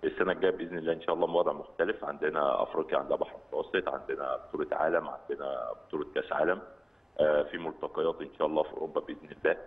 السنة الجاية بإذن الله إن شاء الله وضع مختلف عندنا أفريقيا عندها بحر متوسط عندنا بطولة عالم عندنا بطولة كأس عالم. آه، في ملتقيات إن شاء الله في أوروبا بإذن الله.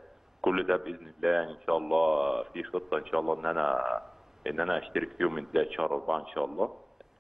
كل ده بإذن الله يعني إن شاء الله في خطة إن شاء الله إن أنا إن أنا أشترك فيهم من بدايه شهر أربعة إن شاء الله.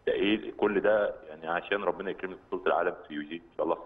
ده إيه؟ كل ده يعني عشان ربنا يكرمني بطولة العالم في يوجي إن شاء الله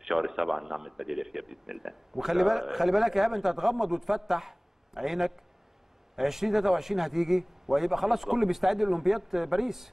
في شهر سبعة نعمل ميداليه فيها بإذن الله. وخلي بالك خلي بالك يا ايهاب أنت هتغمض وتفتح عينك 2023 هتيجي وهيبقى خلاص. كله بيستعد لأولمبياد باريس.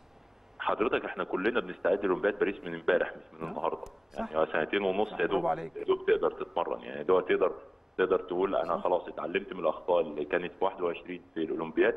حضرتك إحنا كلنا بنستعد لأولمبياد باريس من إمبارح مش من النهارده. يعني هو سنتين ونص صح، يا دوب. يا دوب تقدر تتمرن. يعني دوب تقدر تقدر تقول أنا خلاص اتعلمت من الأخطاء اللي كانت في 21 في الأولمبياد.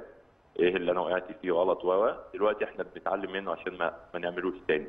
إيه اللي أنا وقعت فيه غلط و و. دلوقتي إحنا بنتعلم منه عشان ما, ما نعملوش تاني.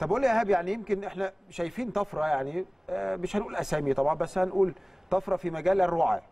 طب قول لي يا ايهاب يعني يمكن إحنا شايفين طفرة يعني آه، مش هنقول أسامي طبعا بس هنقول طفرة في مجال الرعاة.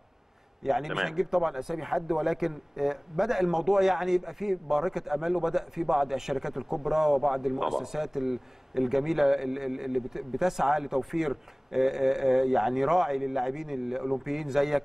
يعني مش. هنجيب طبعا أسامي حد ولكن آه، بدأ الموضوع يعني يبقى فيه بارقه أمل وبدأ في بعض الشركات الكبرى وبعض المؤسسات ال- الجميلة ال- ال- اللي بت- بتسعى لتوفير آه، آه، يعني راعي للاعبين الأولمبيين زيك.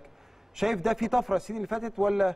شايف ده في طفرة السنين اللي فاتت ولا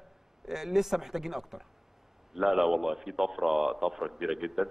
لسه محتاجين أكتر؟ لا لا والله في طفرة طفرة كبيرة جدا.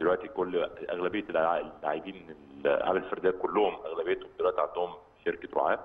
دلوقتي كل أغلبية اللاع- اللاعبين الالعاب الفرديه كلهم أغلبيتهم دلوقتي عندهم شركة رعاة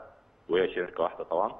وهي شركة واحدة طبعا.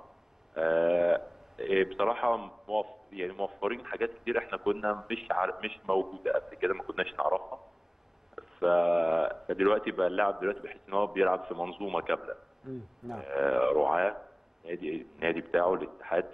بصراحة موف يعني موفرين حاجات كتير إحنا كنا مش عارف مش موجودة قبل كده ما كناش نعرفها. فدلوقتي بقى اللاعب دلوقتي بيحس إن هو بيلعب في منظومة كاملة. نعم. آه، رعاة نادي النادي بتاعه الاتحاد.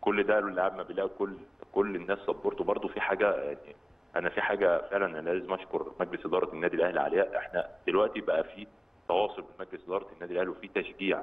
كل ده اللاعب ما بيلاقي كل كل الناس سبورته. برضه في حاجة يعني أنا في حاجة فعلا أنا لازم أشكر مجلس إدارة النادي الأهلي عليها. إحنا دلوقتي بقى في تواصل بين مجلس إدارة النادي الأهلي وفي تشجيع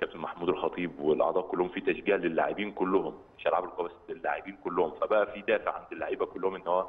كابتن محمود الخطيب والأعضاء كلهم في تشجيع للاعبين كلهم مش العاب القوى بس للاعبين كلهم فبقى في دافع عند اللعيبة كلهم إن هو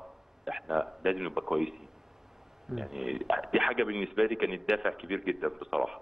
إحنا لازم نبقى كويسين. يعني دي حاجة بالنسبة لي كانت دافع كبير جدا بصراحة.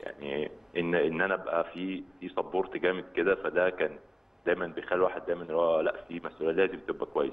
يعني إن إن أنا أبقى في في سبورت جامد كده فده كان دايما بيخلي الواحد دايما هو لأ في مسؤولية لازم تبقى كويس.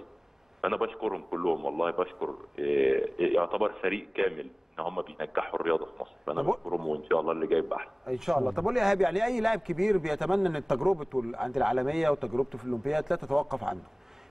فأنا بشكرهم كلهم والله بشكر إيه، يعتبر فريق كامل. هم بينجحوا الرياضة في مصر. فأنا بشكرهم وإن شاء الله اللي جاي يبقى أحسن. إن شاء الله. طب قول لي يا ايهاب يعني أي لاعب كبير بيتمنى إن تجربته عند العالمية وتجربته في الأولمبياد لا تتوقف عنه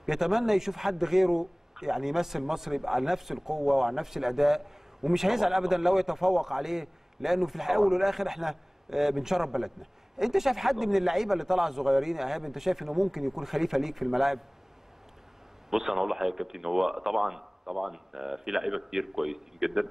بيتمنى يشوف حد غيره يعني يمثل مصر يبقى على نفس القوة وعلى نفس الأداء ومش هيزعل. ابدا لو يتفوق عليه لأنه في الأول والآخر إحنا آه، بنشرف بلدنا. أنت شايف حد من اللعيبة اللي طالعه الصغيرين يا ايهاب أنت شايف إنه ممكن يكون خليفة ليك في الملاعب؟ بص أنا أقول لحضرتك يا كابتن هو طبعا طبعا آه، في لعيبة كتير كويسين جدا.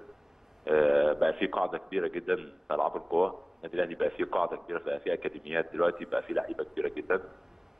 بقى في قاعدة كبيرة جدا في العاب القوى النادي الأهلي بقى في قاعدة كبيرة بقى في أكاديميات دلوقتي بقى في لعيبة كبيرة جدا.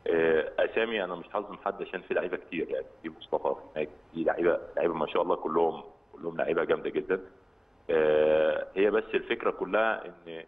آه، أسامي أنا مش هظلم حد عشان في لعيبة كتير يعني في مصطفى في ماجد في لعيبة لعيبة ما شاء الله كلهم كلهم لعيبة جامدة جدا. آه، هي بس الفكرة كلها إن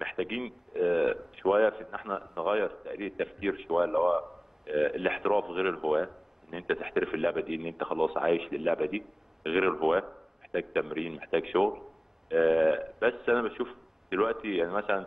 محتاجين آه، شوية في إن إحنا نغير تقرير التفكير شوية اللي هو آه، الاحتراف غير الهواة. إن أنت تحترف اللعبة دي إن أنت خلاص عايش للعبة دي غير الهواة. محتاج تمرين محتاج شغل. آه، بس أنا بشوف دلوقتي يعني مثلا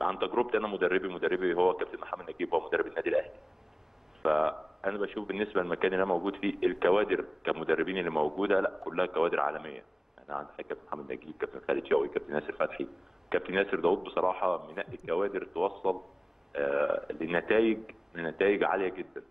عن تجربتي أنا مدربي مدربي هو كابتن محمد نجيب هو مدرب النادي الأهلي. فأنا بشوف بالنسبة للمكان اللي أنا موجود فيه الكوادر كمدربين اللي موجودة لأ كلها كوادر عالمية. أنا عندي كابتن محمد نجيب كابتن خالد شوقي كابتن ياسر فتحي. كابتن ياسر داوود بصراحة منقي كوادر توصل آه لنتائج لنتائج عالية جدا.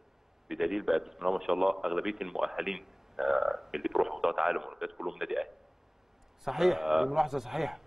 بدليل بقى بسم الله ما شاء الله أغلبية المؤهلين اللي بيروحوا بطولات عالم واولمبياد كلهم نادي أهلي صحيح آه. دي ملاحظة صحيحة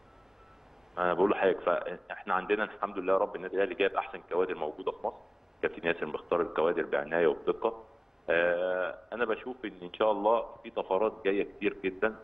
أنا بقول لحضرتك فاحنا عندنا الحمد لله رب النادي الأهلي جايب أحسن كوادر موجودة في مصر كابتن ياسر مختار الكوادر بعناية وبدقة آه أنا بشوف إن إن شاء الله في طفرات جاية كتير جدا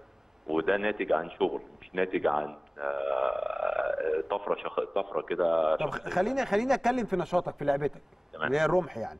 وده ناتج عن شغل مش ناتج عن آه طفرة شخ... طفرة كده طب شخصية. خليني خليني أتكلم في نشاطك في لعبتك. اللي هي الرمح يعني.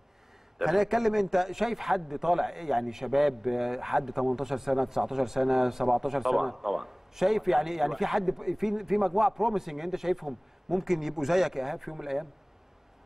خلينا نتكلم انت شايف حد طالع يعني شباب حد 18 سنة 19 سنة 17 طبعا سنة؟ طبعا شايف يعني يعني في حد في في مجموعة بروميسنج انت شايفهم ممكن يبقوا زيك يا إيهاب في يوم من الأيام؟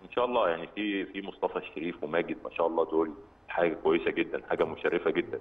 إن شاء الله يعني في في مصطفى الشريف وماجد ما شاء الله دول حاجة كويسة جدا حاجة مشرفة جدا.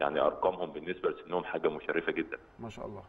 يعني أرقامهم بالنسبة لسنهم حاجة مشرفة جدا. ما شاء الله.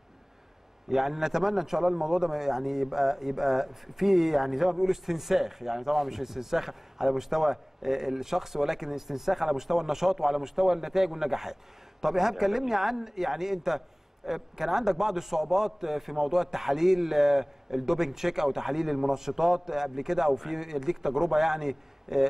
يعني نتمنى إن شاء الله الموضوع ده يعني يبقى يبقى في يعني زي ما بيقولوا استنساخ يعني طبعا مش استنساخ على مستوى الشخص ولكن استنساخ على مستوى النشاط وعلى مستوى النتائج والنجاحات. طب إيهاب يعني كلمني عن يعني أنت آه، كان عندك بعض الصعوبات آه، في موضوع التحاليل آه، ال doping check أو تحاليل المنشطات قبل كده أو في ليك تجربة يعني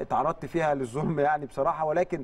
تعرضت فيها للظلم يعني بصراحة ولكن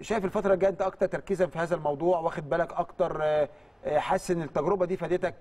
شايف الفترة الجاية أنت أكتر تركيزا في هذا الموضوع واخد بالك آه، حاسس إن التجربة دي فادتك؟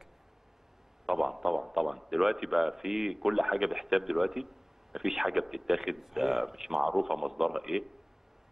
طبعا طبعا طبعا. دلوقتي بقى في كل حاجة بحساب دلوقتي. مفيش حاجة بتتاخد آه، مش معروفة مصدرها إيه.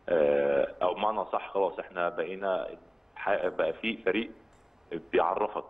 آه، أو معنى صح خلاص إحنا بقينا بقى في فريق بيعرفك.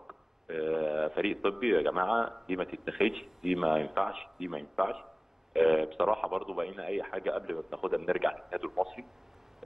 آه، فريق طبي يا جماعة دي ما تتاخدش دي ما ينفعش دي ما ينفعش. بصراحة برضو بقينا أي حاجة قبل ما بناخدها بنرجع للنادي المصري.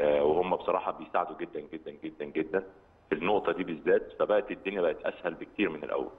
وهم بصراحة بيساعدوا جدا جدا جدا جدا في النقطة دي بالذات. فبقت الدنيا بقت أسهل بكتير من الأول.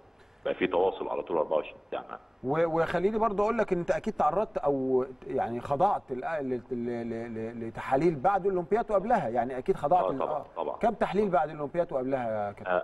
بقى في تواصل على طول 24 ساعة وخليني برضه أقول لك إن أنت أكيد تعرضت أو يعني خضعت لتحاليل بعد الأولمبياد وقبلها. يعني أكيد خضعت آه، طبعاً، آه. طبعاً. كم تحليل بعد الأولمبياد وقبلها يا كابتن؟ آه،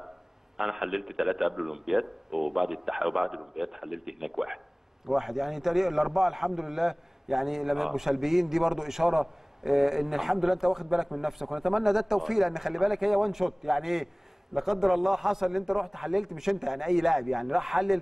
أنا حللت ثلاثة قبل الأولمبياد وبعد التح... وبعد الأولمبياد حللت هناك واحد. واحد. يعني تقريبا الأربعة الحمد لله. يعني لما آه. يبقوا سلبيين دي برضه إشارة آه، إن الحمد لله أنت واخد بالك من نفسك. ونتمنى ده التوفيق لأن خلي بالك هي وان شوت يعني إيه؟ لا قدر الله حصل ان انت رحت حللت مش انت يعني اي لاعب يعني راح حلل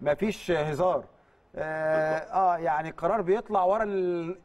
مفيش هزار. آه, آه يعني القرار بيطلع ورا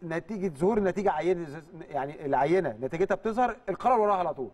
نتيجه ظهور النتيجة عينة يعني العينة نتيجتها بتظهر القرار وراها على طول.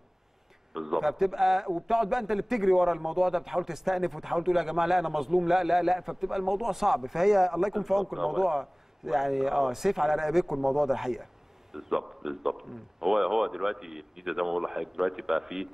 بالظبط. فبتبقى وبتقعد بقى انت اللي بتجري ورا الموضوع ده بتحاول تستأنف وتحاول تقول يا جماعة لا أنا مظلوم لا لا لا فبتبقى الموضوع صعب. فهي الله يكون في عونكم الموضوع يعني آه سيف على رقبتكم الموضوع ده الحقيقة. بالظبط بالظبط. هو هو دلوقتي الميزه زي ما بقول لحضرتك دلوقتي بقى في آه،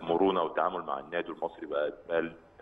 مرونة وتعامل مع النادي المصري بقى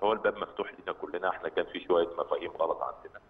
هو الباب مفتوح لنا كلنا. إحنا كان في شوية مفاهيم غلط عندنا.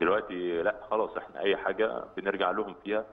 دلوقتي لا خلاص إحنا أي حاجة بنرجع لهم فيها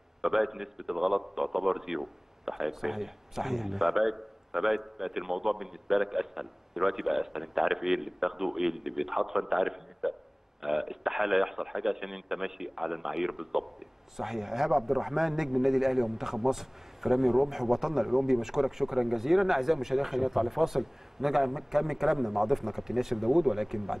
فبقت نسبة الغلط تعتبر زيرو. صحيح؟ صحيح صحيح. فبقت فبقت بقت الموضوع بالنسبة لك أسهل. دلوقتي بقى أسهل. انت عارف إيه اللي بتاخده وايه اللي بيتحط. فانت عارف ان انت آه، استحالة يحصل حاجة عشان انت ماشي على المعايير بالظبط. صحيح. إيهاب عبد الرحمن نجم النادي الأهلي ومنتخب مصر في رمي الرمح وبطلنا الأولمبي. بشكرك شكرا جزيلا. أعزائي المشاهدين خلينا نطلع لفاصل. ونرجع نكمل كلامنا مع ضيفنا كابتن ياسر داوود ولكن بعد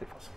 الفاصل.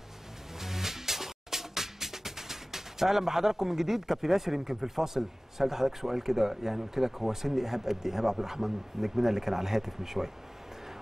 أهلا بحضراتكم من جديد. كابتن ياسر يمكن في الفاصل سألت حضرتك سؤال كده يعني قلت لك هو سن إيهاب قد إيه؟ إيهاب عبد الرحمن نجمنا اللي كان على الهاتف من شوية.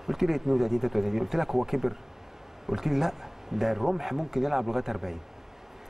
قلت لي 32 33 قلت لك هو كبر. قلت لي لا ده الرمح ممكن يلعب لغاية 40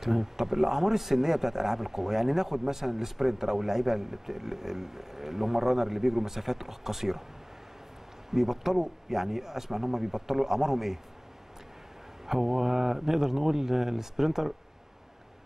تمام طب الأعمار السنية بتاعت ألعاب القوة يعني ناخد مثلا ال sprinter أو اللعيبة اللي هم ال runner اللي بيجروا مسافات قصيرة. بيبطلوا يعني أسمع إن هم بيبطلوا أعمارهم إيه؟ هو نقدر نقول السبرنتر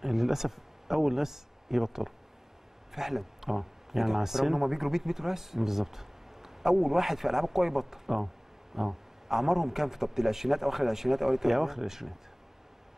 للأسف أول ناس يبطلوا. فعلا؟ آه يعني مع رغم إن السن هم بيجروا 100 متر بس بالظبط. أول واحد في ألعاب القوة يبطل. آه آه. أعمارهم كام في طب العشرينات أواخر العشرينات اوائل يا الثلاثينات أواخر العشرينات.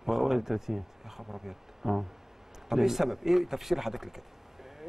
واوائل الثلاثينات يا خبر أبيض. آه. طب إيه؟ السبب؟ إيه تفسير حضرتك لكده؟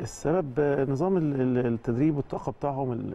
السبب نظام ال- ال- التدريب والطاقة بتاعهم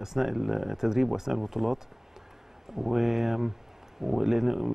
أثناء التدريب وأثناء البطولات. و ولان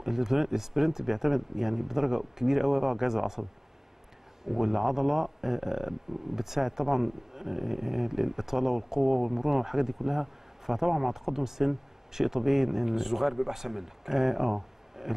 السبرنت بيعتمد يعني بدرجة كبيرة قوي على الجهاز العصبي والعضلة آه، آه، بتساعد طبعا آه، الإطالة والقوة والمرونة والحاجات دي كلها. فطبعا مع تقدم السن شيء طبيعي إن الصغير بيبقى أحسن منك. آه, آه.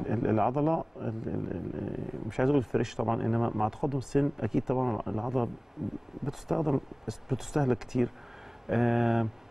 العضلة ال- ال- ال- مش عايز أقول الفريش طبعا إنما مع تقدم السن أكيد طبعا العضلة بتستخدم بتستهلك كتير.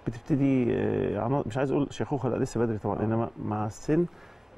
بتبتدي آه مش عايز أقول شيخوخة لأ لسه بدري طبعا آه. إنما مع السن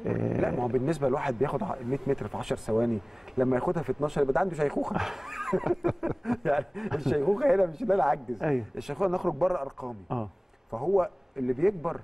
آه لأ ما هو بالنسبة لواحد بياخد ع- 100 متر في 10 ثواني لما ياخدها في 12 يبقى ده عنده شيخوخة. يعني الشيخوخة هنا مش ان أنا اعجز أيوه. الشيخوخة نخرج بره أرقامي. آه. فهو اللي بيكبر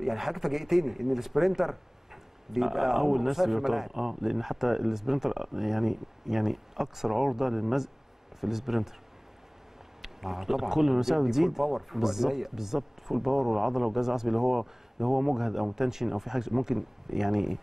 يعني حاجة فاجئتني إن ال sprinter بيبقى أول عمره ناس الملاعب. آه لأن حتى ال sprinter يعني يعني أكثر عرضة للمزق في ال sprinter. آه طبعا. كل ما دي بتزيد. بالظبط. بالظبط full power والعضلة والجهاز العصبي اللي هو اللي هو مجهد أو tension أو في حاجة ممكن يعني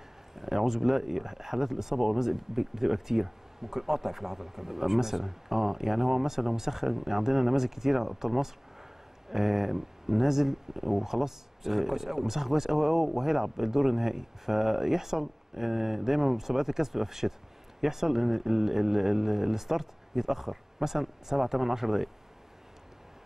أعوذ بالله حالات الإصابة أو المزق بتبقى كتيرة. ممكن قطع في العضلة كمان مثلا. آه يعني هو مثلا لو مسخن عندنا نماذج كتيرة على أبطال مصر آه نازل وخلاص مسخن آه، كويس قوي قوي وهيلعب الدور النهائي. فيحصل آه دايما مسابقات الكاس بتبقى في الشتاء. يحصل إن ال- ال- ال- الستارت يتأخر مثلا 7 8 10 دقائق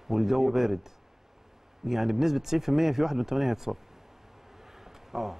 والجو يبقى. بارد. يعني بنسبة 90% في واحد من الثمانيه هيتصاب. آه.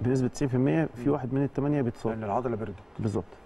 بنسبة 90% في واحد من الثمانيه بيتصاب. لأن العضلة بردت. بالظبط. آه،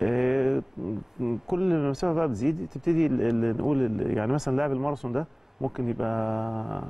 كل ما المسافة بقى بتزيد تبتدي نقول يعني مثلا لاعب الماراثون ده ممكن يبقى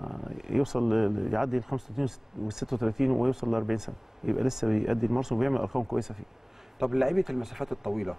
يوصل يعدي ال 35 وال 36 ويوصل ل 40 سنة يبقى لسه بيأدي الماراثون وبيعمل أرقام كويسة فيه. طب لعيبة المسافات الطويلة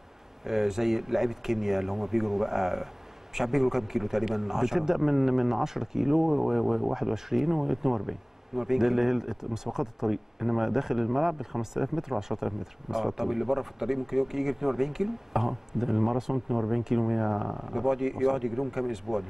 آه زي لعيبة كينيا اللي هم بيجروا بقى مش عارف بيجروا كام كيلو تقريبا؟ 10 بتبدأ من من 10 كيلو و21 و42 42 ده اللي هي مسابقات الطريق إنما داخل الملعب بال 5000 متر و 10000 متر آه طب اللي بره في الطريق ممكن يجري 42 كيلو؟ آه ده الماراثون 42 كيلو 100 ده بيقعد يقعد يجريهم كام أسبوع دي؟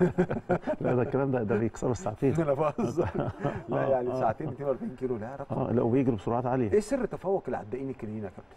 لا ده الكلام ده ده بيكسروا الساعتين. أنا بهزر. لا آه، يعني آه. ساعتين 42 كيلو لا رقم. آه لا وبيجروا بسرعات عالية. إيه سر تفوق العدائين الكينيين يا كابتن؟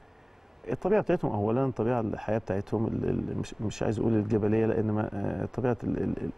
الطبيعة بتاعتهم اولا طبيعة الحياة بتاعتهم ال- ال- مش مش عايز أقول الجبلية لأن آه، طبيعة ال- ال- ال-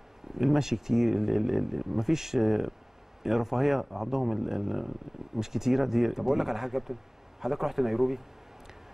المشي كتير ال- ال- ال- مفيش آه، رفاهية عندهم ال- ال- مش كتيرة دي طب أقول لك على حاجة يا كابتن حضرتك رحت نيروبي؟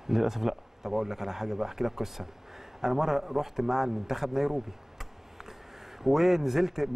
للأسف لا. طب أقول لك على حاجة بقى أحكي لك قصة. أنا مرة رحت مع المنتخب نيروبي. ونزلت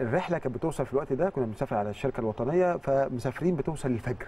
الرحلة كانت بتوصل في الوقت ده كنا بنسافر على الشركة الوطنية فمسافرين بتوصل الفجر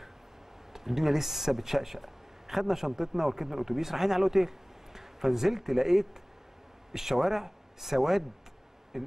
الدنيا لسه بتشقشق. خدنا شنطتنا وركبنا الأتوبيس رايحين على الأوتيل. فنزلت لقيت الشوارع سواد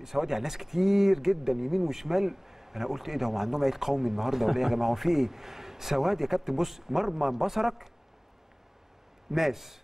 سواد يعني ناس كتير جدا يمين وشمال أنا قلت إيه ده هم عندهم عيد قومي النهارده ولا إيه يا جماعة هو في إيه سواد يا كابتن بص مرمى بصرك ناس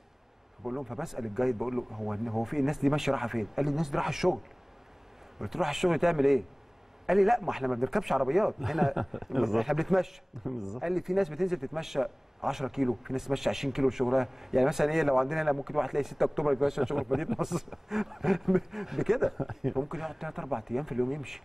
بقول لهم فبسأل الجايد بقول له هو هو في الناس دي ماشية رايحة فين؟ قال لي الناس دي رايحة الشغل. قلت له رايحة الشغل تعمل إيه؟ قال لي لا ما إحنا ما بنركبش عربيات هنا. إحنا بنتمشى. قال لي في ناس بتنزل تتمشى 10 كيلو، في ناس تمشي 20 كيلو لشغلها، يعني مثلا إيه لو عندنا هنا ممكن واحد تلاقي 6 أكتوبر يتمشى شغل في مدينه نصر بكده ممكن يقعد 3 4 أيام في اليوم يمشي.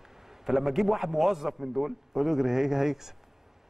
فلما تجيب واحد موظف من دول اجري هيك هيكسب.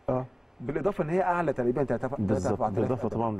آه. بالإضافة إن هي أعلى تقريبا 3 بالظبط. بالإضافة طبعا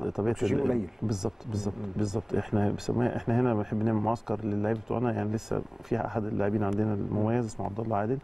لطبيعه أكسجين ال- قليل. بالظبط بالظبط. بالظبط. إحنا بسميها إحنا هنا بنحب نعمل معسكر للعيبه بتوعنا. يعني لسه في أحد اللاعبين عندنا المميز اسمه عبد الله عادل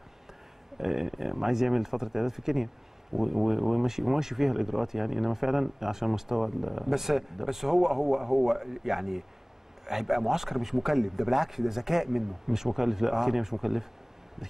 آه، آه، عايز يعمل فترة إعداد في كينيا. وماشي وماشي فيها الإجراءات يعني. إنما فعلا عشان مستوى بس ده. بس هو هو هو يعني هيبقى معسكر مش مكلف. ده بالعكس ده ذكاء منه. مش مكلف لا آه. كينيا مش مكلفة.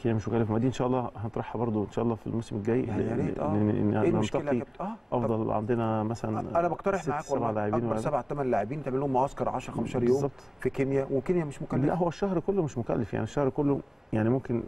كينيا مش مكلفه ما دي إن شاء الله هنطرحها برضو إن شاء الله في الموسم الجاي. يعني يا ريت آه. إيه المشكلة آه. أفضل عندنا مثلا أنا بقترح معاك سبع لاعبين أكبر سبع ثمان لاعبين تعمل لهم معسكر 10 15 يوم بالظبط في كينيا وكينيا مش لا مكلفه هو الشهر كله مش مكلف. يعني الشهر كله يعني ممكن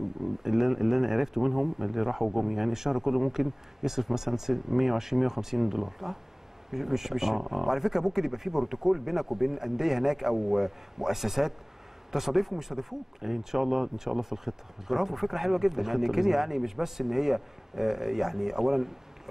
اللي, اللي أنا عرفته منهم اللي راحوا وجم يعني الشهر كله ممكن يصرف مثلا س- 120 150 دولار. مش مش, مش آه، آه. وعلى فكرة ممكن يبقى في بروتوكول بينك وبين أندية هناك أو مؤسسات تستضيفهم ويستضيفوك يعني إن شاء الله إن شاء الله في الخطة. برافو فكرة حلوة جدا. يعني كينيا. يعني مش بس إن هي آه، يعني اولا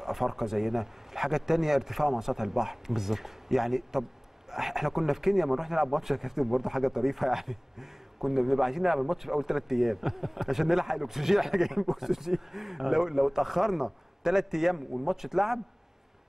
افارقه زينا. الحاجة الثانية ارتفاعهم عن سطح البحر. بالظبط. يعني طب إحنا كنا في كينيا لما نروح نلعب ماتش يا كابتن برضه حاجة طريفة يعني. كنا بنبقى عايزين نلعب الماتش في أول ثلاث أيام عشان نلحق الأكسجين. إحنا جايين بأكسجين. لو لو اتأخرنا ثلاث أيام والماتش اتلعب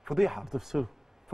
فضيحة. بتفصله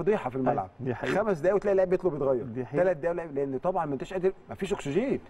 فضيحة في الملعب. دي حقيقة. خمس دقايق وتلاقي اللاعب بيطلب يتغير. ثلاث دقايق لأن طبعا ما انتش قادر ما فيش أكسجين.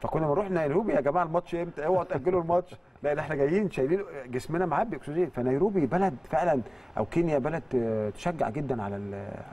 فكنا بنروح نيروبي يا جماعة الماتش إمتى؟ اوعوا تأجلوا الماتش. لا ده إحنا جايين شايلين جسمنا معبي اكسجين فنيروبي بلد فعلا أو كينيا بلد آه، تشجع جدا على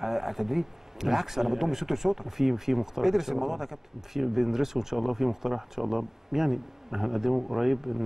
على التدريب. بالعكس أنا بدهم صوت لصوتك. وفي في مقترح إن ادرس الموضوع. ده يا كابتن. في بندرسه إن شاء الله. في مقترح إن شاء الله. يعني هنقدمه قريب ان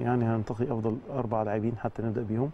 يعني هننتقي أفضل أربع لاعبين حتى نبدأ بيهم.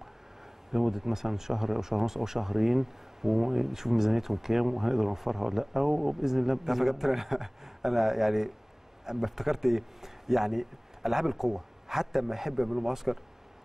لمدة مثلا شهر أو شهر ونص أو شهرين. ونشوف ميزانيتهم كام وهنقدر نوفرها ولا لأ وبإذن الله تعرف يا بإذن كابتن أنا يعني أما افتكرت إيه؟ يعني ألعاب القوة حتى لما يحب يعملوا معسكر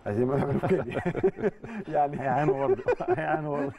عايزين ما يعملوا كده يعني هيعانوا برضه. هيعانوا برضه.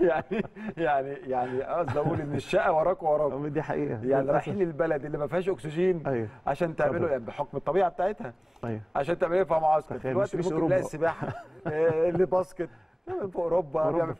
يعني يعني يعني قصدي أقول إن الشقة وراك وراك. دي حقيقة يعني. رايحين البلد اللي ما فيهاش أكسجين أيوه. عشان تعملوا. يعني بحكم الطبيعة بتاعتها. أيوه. عشان تعملوا فيها معسكر تخيل، دلوقتي ممكن تلاقي. السباحه آه، اللي باسكت في أوروبا أوروبا.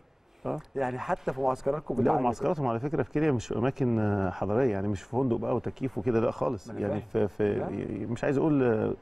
آه يعني حتى في معسكراتكم لا معسكراتهم على فكرة في كينيا مش أماكن آه، حضارية يعني مش في فندق بقى وتكييف وكده لا خالص يعني. في. في مش عايز أقول آه،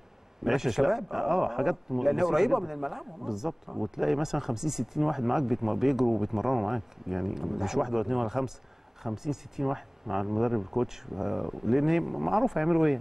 مراكز عيشة لا. شباب آه حاجات م- لأن قريبة. من الملعب. بالظبط آه. وتلاقي مثلا 50 60 واحد معاك بيجروا وبيتمرنوا معاك يعني مش واحد ولا اثنين ولا خمسة 50 60 واحد مع المدرب الكوتش آه، لأن هي معروف هيعملوا إيه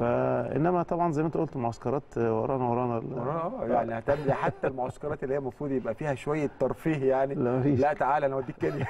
فانما طبعا زي ما أنت قلت المعسكرات ورانا ورانا ال- آه يعني هتبني حتى المعسكرات اللي هي المفروض يبقى فيها شوية ترفيه يعني. لا لا تعالى أنا أوديك كينيا.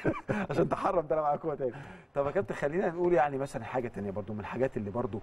عشان تحرم ده أنا معاك تاني. طب يا كابتن خلينا نقول يعني مثلا حاجة تانية برضو من الحاجات اللي برضو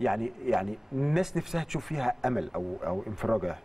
يعني يعني الناس نفسها تشوف فيها أمل أو أو انفراجة. يعني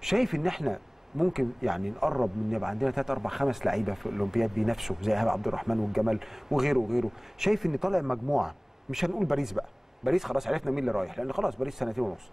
شايف إن إحنا ممكن يعني نقرب من يبقى عندنا ثلاث أربع خمس لعيبة في الأولمبياد بينافسوا زي ايهاب عبد الرحمن والجمال وغيره وغيره. شايف إن طالع مجموعة مش هنقول باريس بقى باريس خلاص عرفنا مين اللي رايح لأن خلاص باريس سنتين ونص.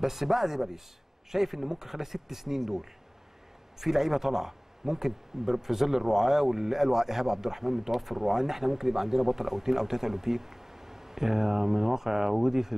بس بعد باريس شايف إن ممكن خلال ست سنين دول في لعيبة طالعة. ممكن في ظل الرعاة واللي قالوا إيهاب عبد الرحمن متوفر الرعاة إن إحنا ممكن يبقى عندنا بطل أو اثنين أو ثلاثة أولمبيين. آه، من واقع وجودي في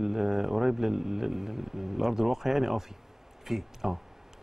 قريب لل- لل- للأرض الواقع يعني؟ آه في. في. آه.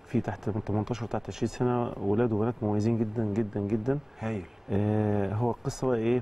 في تحت من 18 تحت 20 سنة ولاد وبنات مميزين جدا جدا جدا. هايل. آه هو القصة بقى إيه؟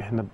إحنا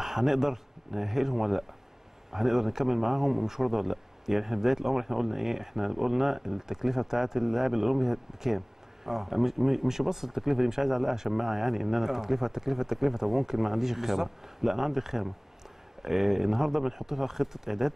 هنقدر نأهلهم ولا لأ؟ هنقدر نكمل معاهم المشوار ده ولا لأ؟ يعني إحنا بداية الأمر إحنا قلنا إيه؟ إحنا قلنا التكلفة بتاعه اللاعب الأولمبي بكام؟ آه. مش مش بص التكلفة دي مش عايز أعلقها شماعه يعني إن أنا آه. التكلفة التكلفة التكلفة طب ممكن ما عنديش الخامة. لأ أنا عندي الخامة. آه النهارده بنحط لها خطة إعداد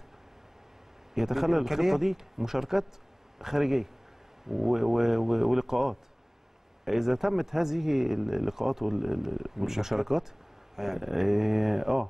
يتخلل؟ الخطة دي مشاركات خارجية ولقاءات. إذا تمت هذه اللقاءات وال- ال- والمشاركات يعني آه.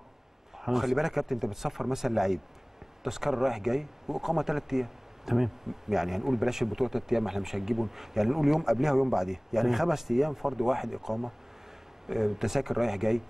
آه،. خلي بالك يا كابتن انت بتسفر مثلا لعيب تذكرة رايح جاي وإقامة ثلاث أيام. تمام. يعني هنقول بلاش البطولة ثلاث أيام إحنا مش هنجيبه. يعني نقول يوم قبلها ويوم بعديها. يعني تمام. خمس أيام فرد واحد إقامة آه، تذاكر رايح جاي.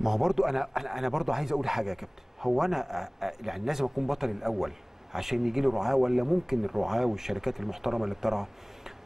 ما هو برضو أنا أنا أنا برضو عايز أقول حاجة يا كابتن. هو أنا يعني لازم أكون بطل الأول عشان يجي لي رعاة ولا ممكن الرعاة والشركات المحترمة اللي بترعى؟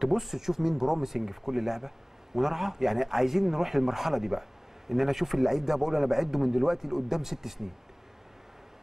تبص تشوف مين promising في كل لعبة ونرعاه. يعني عايزين نروح للمرحلة دي بقى. إن أنا أشوف اللعيب ده بقول أنا بعده من دلوقتي لقدام ست سنين.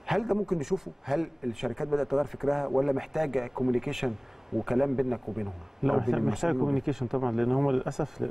هل ده ممكن نشوفه؟ هل الشركات بدأت تغير فكرها؟ ولا محتاجه communication وكلام بينك وبينهم؟ لا أو محتاج بين محتاج المسؤولين؟ communication طبعا لأن هم للأسف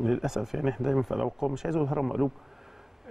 للأسف يعني إحنا دايما في الأوقات مش عايز أقول هرم مقلوب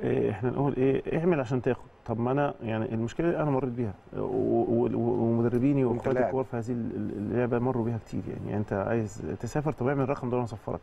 إيه، إحنا نقول إيه اعمل عشان تاخد. طب ما أنا يعني المشكلة اللي أنا مريت بيها ومدربيني وإخواتي. الكبار في هذه ال- اللعبة مروا بيها كتير يعني, يعني أنت عايز تسافر طب اعمل الرقم ده وأنا أسفرك.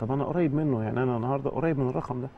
طب أنا قريب منه يعني أنا النهارده قريب من الرقم ده.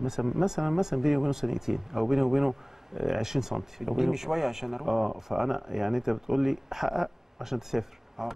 مثلا مثلا مثلا بيني وبينه ثانيتين أو بيني وبينه آه، 20 سم أو بيني شوية عشان أروح؟ آه فأنا يعني أنت بتقول لي حقق عشان تسافر. آه.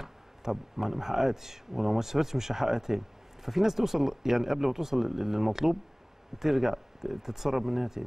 طب ما أنا ما حققتش ولو ما سافرتش مش هحقق تاني. ففي ناس توصل يعني قبل ما توصل لل- للمطلوب ترجع تتسرب منها تاني.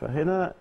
فهنا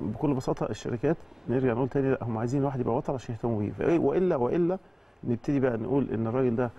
بكل بساطة الشركات نرجع نقول تاني لأ هم عايزين الواحد يبقى بطل عشان يهتموا بيه. والا وإلا نبتدي بقى نقول إن الراجل ده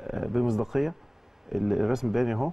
آه، بمصداقية. الرسم البياني اهو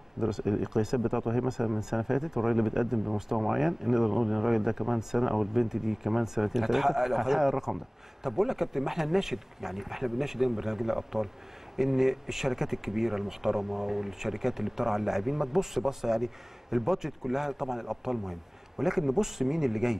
القياسات بتاعته اهي مثلا من سنة فاتت والراجل اللي بيتقدم بمستوى معين. نقدر نقول إن الراجل ده كمان سنة أو البنت دي كمان سنتين ثلاثة هتحقق الرقم ده. طب بقول لك يا كابتن ما إحنا نناشد يعني إحنا بنناشد دايما برنامج الابطال إن الشركات الكبيرة المحترمة والشركات اللي بترعى اللاعبين ما تبص بصة يعني البادجت كلها طبعا الأبطال مهم ولكن نبص مين اللي جاي.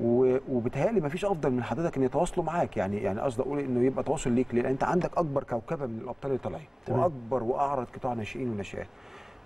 و- وبيتهيألي ما فيش أفضل من حضرتك إن يتواصلوا معاك. يعني يعني قصدي أقول إنه يبقى تواصل ليك لأن أنت عندك أكبر كوكبة من الأبطال اللي طالعين. وأكبر وأعرض قطاع ناشئين وناشئات.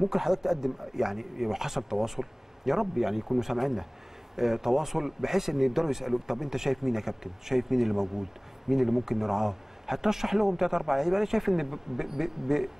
ممكن حضرتك تقدم يعني يبقى حصل تواصل يا رب يعني يكونوا سامعيننا. آه، تواصل بحيث إن يقدروا يسالوا طب أنت شايف مين يا كابتن؟ شايف مين اللي موجود؟ مين اللي ممكن نرعاه هترشح لهم ثلاث أربع لعيبة. أنا شايف إن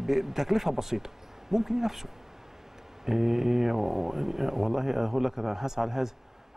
بتكلفة بسيطة. ممكن ينافسوا. إيه و- والله أقول لك أنا هسعى لهذا.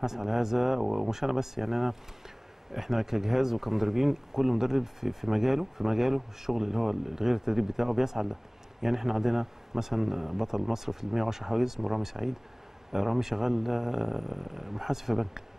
هسعى لهذا ومش أنا بس يعني أنا إحنا كجهاز وكمدربين كل مدرب في, في مجاله في مجاله الشغل اللي هو غير التدريب بتاعه بيسعى له يعني إحنا عندنا مثلا بطل مصر في ال 110 حواجز اسمه رامي سعيد رامي شغال آه، محاسب في بنك.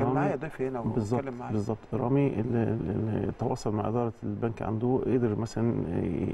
رامي- معايا ضيف هنا بالظبط بالظبط. رامي اللي, تواصل مع إدارة البنك عنده قدر مثلا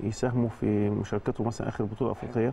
يساهموا في مشاركته مثلا آخر بطولة أفريقية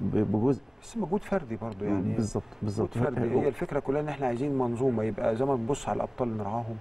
بجزء. بس مجهود فردي برضه يعني. بالظبط بالظبط. هي الفكرة كلها إن إحنا عايزين منظومة يبقى زي ما بنبص على الأبطال نرعاهم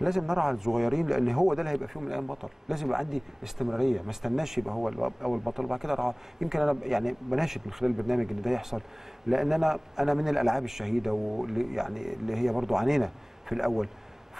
لازم نرعى الصغيرين لأن هو ده اللي هيبقى فيهم من الأيام بطل. لازم يبقى عندي استمرارية ما استناش يبقى هو الأب- اول بطل وبعد كده أرعاه. يمكن أنا يعني بناشد من خلال البرنامج إن ده يحصل. لأن أنا أنا من الألعاب الشهيدة واللي يعني اللي هي برضو عانينا في الأول.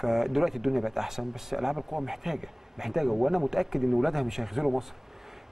فدلوقتي الدنيا بقت أحسن بس ألعاب القوى محتاجة محتاجة. وأنا متأكد إن اولادها مش هيخذلوا مصر.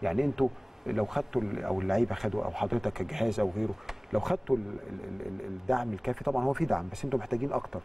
يعني أنتوا لو خدتوا أو اللعيبة خدوا أو حضرتك كجهاز أو غيره لو خدتوا ال- ال- ال- الدعم الكافي طبعا هو في دعم بس أنتوا محتاجين أكتر.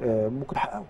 آه، ممكن تحققوا.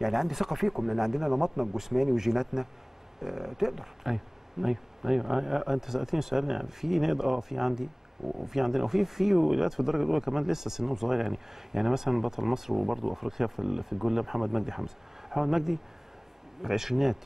يعني عندي ثقة فيكم لأن عندنا نمطنا الجسماني وجيناتنا آه، تقدر. أيوه أيوه آه، أنت سألتني سؤال يعني في نقد آه في عندي وفي عندنا وفي في ولاد في الدرجة الأولى كمان لسه سنهم صغير يعني يعني مثلا بطل مصر وبرضه أفريقيا في في الجول ده محمد مجدي حمزة. محمد مجدي في العشرينات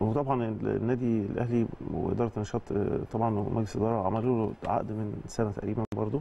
وطبعا النادي الأهلي وإدارة النشاط آه، طبعا ومجلس الإدارة عملوا له عقد من سنة تقريبا برضه.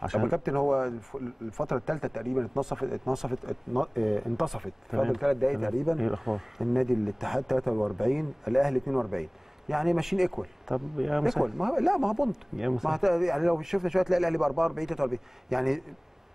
طب عشان كابتن هو الف- الفترة الثالثه تقريبا اتنصفت اتنصفت اتن- آه، انتصفت. فاضل ثلاث دقائق. تقريبا. إيه الأخبار؟ النادي الاتحاد 43 الأهلي 42 يعني ماشيين equal طب يا مسهل equal ما لا ما هو point. يا ما مسهل هت... يعني لو شفنا شوية تلاقي الأهلي ب 44 43 يعني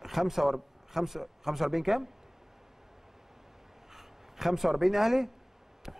45 45 كام؟ 45 أهلي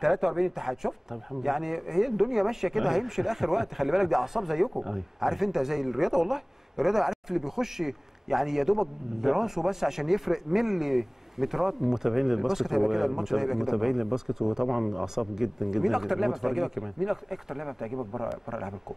43 اتحاد. شفت؟ طب الحمد لله. يعني هي الدنيا ماشية كده أيوة. هيمشي لآخر وقت. خلي بالك دي أعصاب زيكم. أيوة. عارف أنت زي الرياضة والله؟ الرياضه عارف اللي بيخش يعني يا دوبك براسه بس عشان يفرق ملي مترات. متابعين لل basket هيبقى كده، الماتش هيبقى كده. متابعين لل basket وطبعا أعصاب جدا جدا مين أكتر. لعبة بتعجبك كمان. مين أكتر لعبة بتعجبك بره بره العاب القوه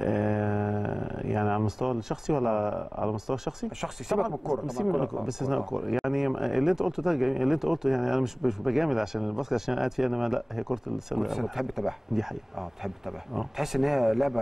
آه يعني على المستوى الشخصي ولا على المستوى الشخصي؟ الشخصي سيبك من الكورة سيبك من آه، باستثناء الكورة، الكورة. يعني اللي أنت قلته ده جميل اللي أنت قلته يعني أنا مش مش بجامل عشان الباسكت عشان قاعد فيها إنما لا هي كرة السلة. بتحب تتابعها. دي حقيقة. آه بتحب تتابعها. آه. تحس إن هي لعبة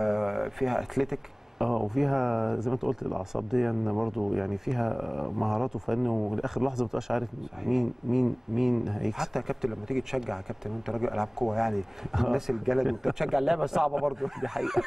فيها اتلتيك آه وفيها زي ما انت قلت الأعصاب دي برضو يعني فيها مهارات وفن ولاخر لحظة ما تبقاش عارف صحيح. مين مين مين هيكسب. حتى يا كابتن لما تيجي تشجع يا كابتن وأنت راجل ألعاب قوة يعني الناس الجلد وأنت تشجع اللعبة صعبة برضو. دي حقيقة.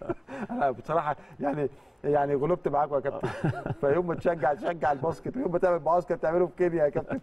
أنا بصراحة يعني يعني غلبت معاكم يا كابتن. فيوم ما تشجع تشجع الباسكت. ويوم ما تعمل معسكر تعمله في كينيا يا كابتن.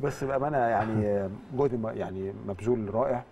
بس بأمانة يعني جهد م- يعني مبذول رائع.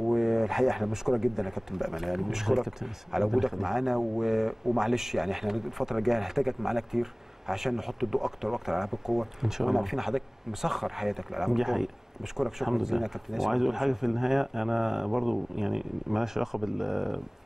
والحقيقة إحنا بنشكرك جدا يا كابتن بامانه يعني بنشكرك على وجودك معانا و... ومعلش يعني إحنا الفترة الجاية هنحتاجك معانا كتير عشان نحط الضوء أكتر وأكتر على ألعاب القوة. إن شاء الله. عارفين حضرتك مسخر حياتك لألعاب دي القوة. حقيقة. بشكرك شكرا جزيلا يا كابتن ياسر وعايز أقول حاجة في النهاية أنا برضو يعني مالهاش علاقة بال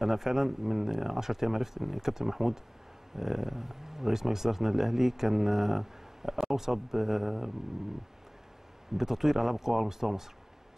أنا فعلا من 10 أيام عرفت إن الكابتن محمود آه، رئيس مجلس إدارة النادي الأهلي كان آه، أوصى بتطوير ألعاب القوى على مستوى مصر.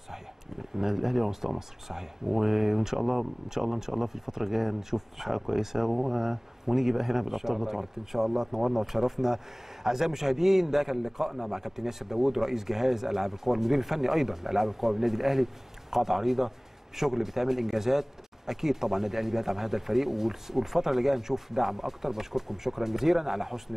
صحيح. النادي الأهلي على مستوى مصر. صحيح. وإن شاء الله إن شاء الله إن شاء الله في الفترة الجاية نشوف حاجة. كويسة و... ونيجي بقى هنا بالأبطال بتوعنا إن شاء الله تنورنا وتشرفنا أعزائي المشاهدين ده كان لقائنا مع كابتن ياسر داوود رئيس جهاز ألعاب القوى المدير الفني أيضا لألعاب القوى بالنادي الأهلي قاعدة عريضة شغل بتعمل إنجازات. أكيد طبعا النادي الأهلي بيدعم هذا الفريق والفترة اللي جاية نشوف دعم أكتر. بشكركم شكرا جزيلا على حسن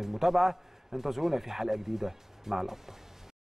المتابعة. انتظرونا في حلقة جديدة مع الأبطال.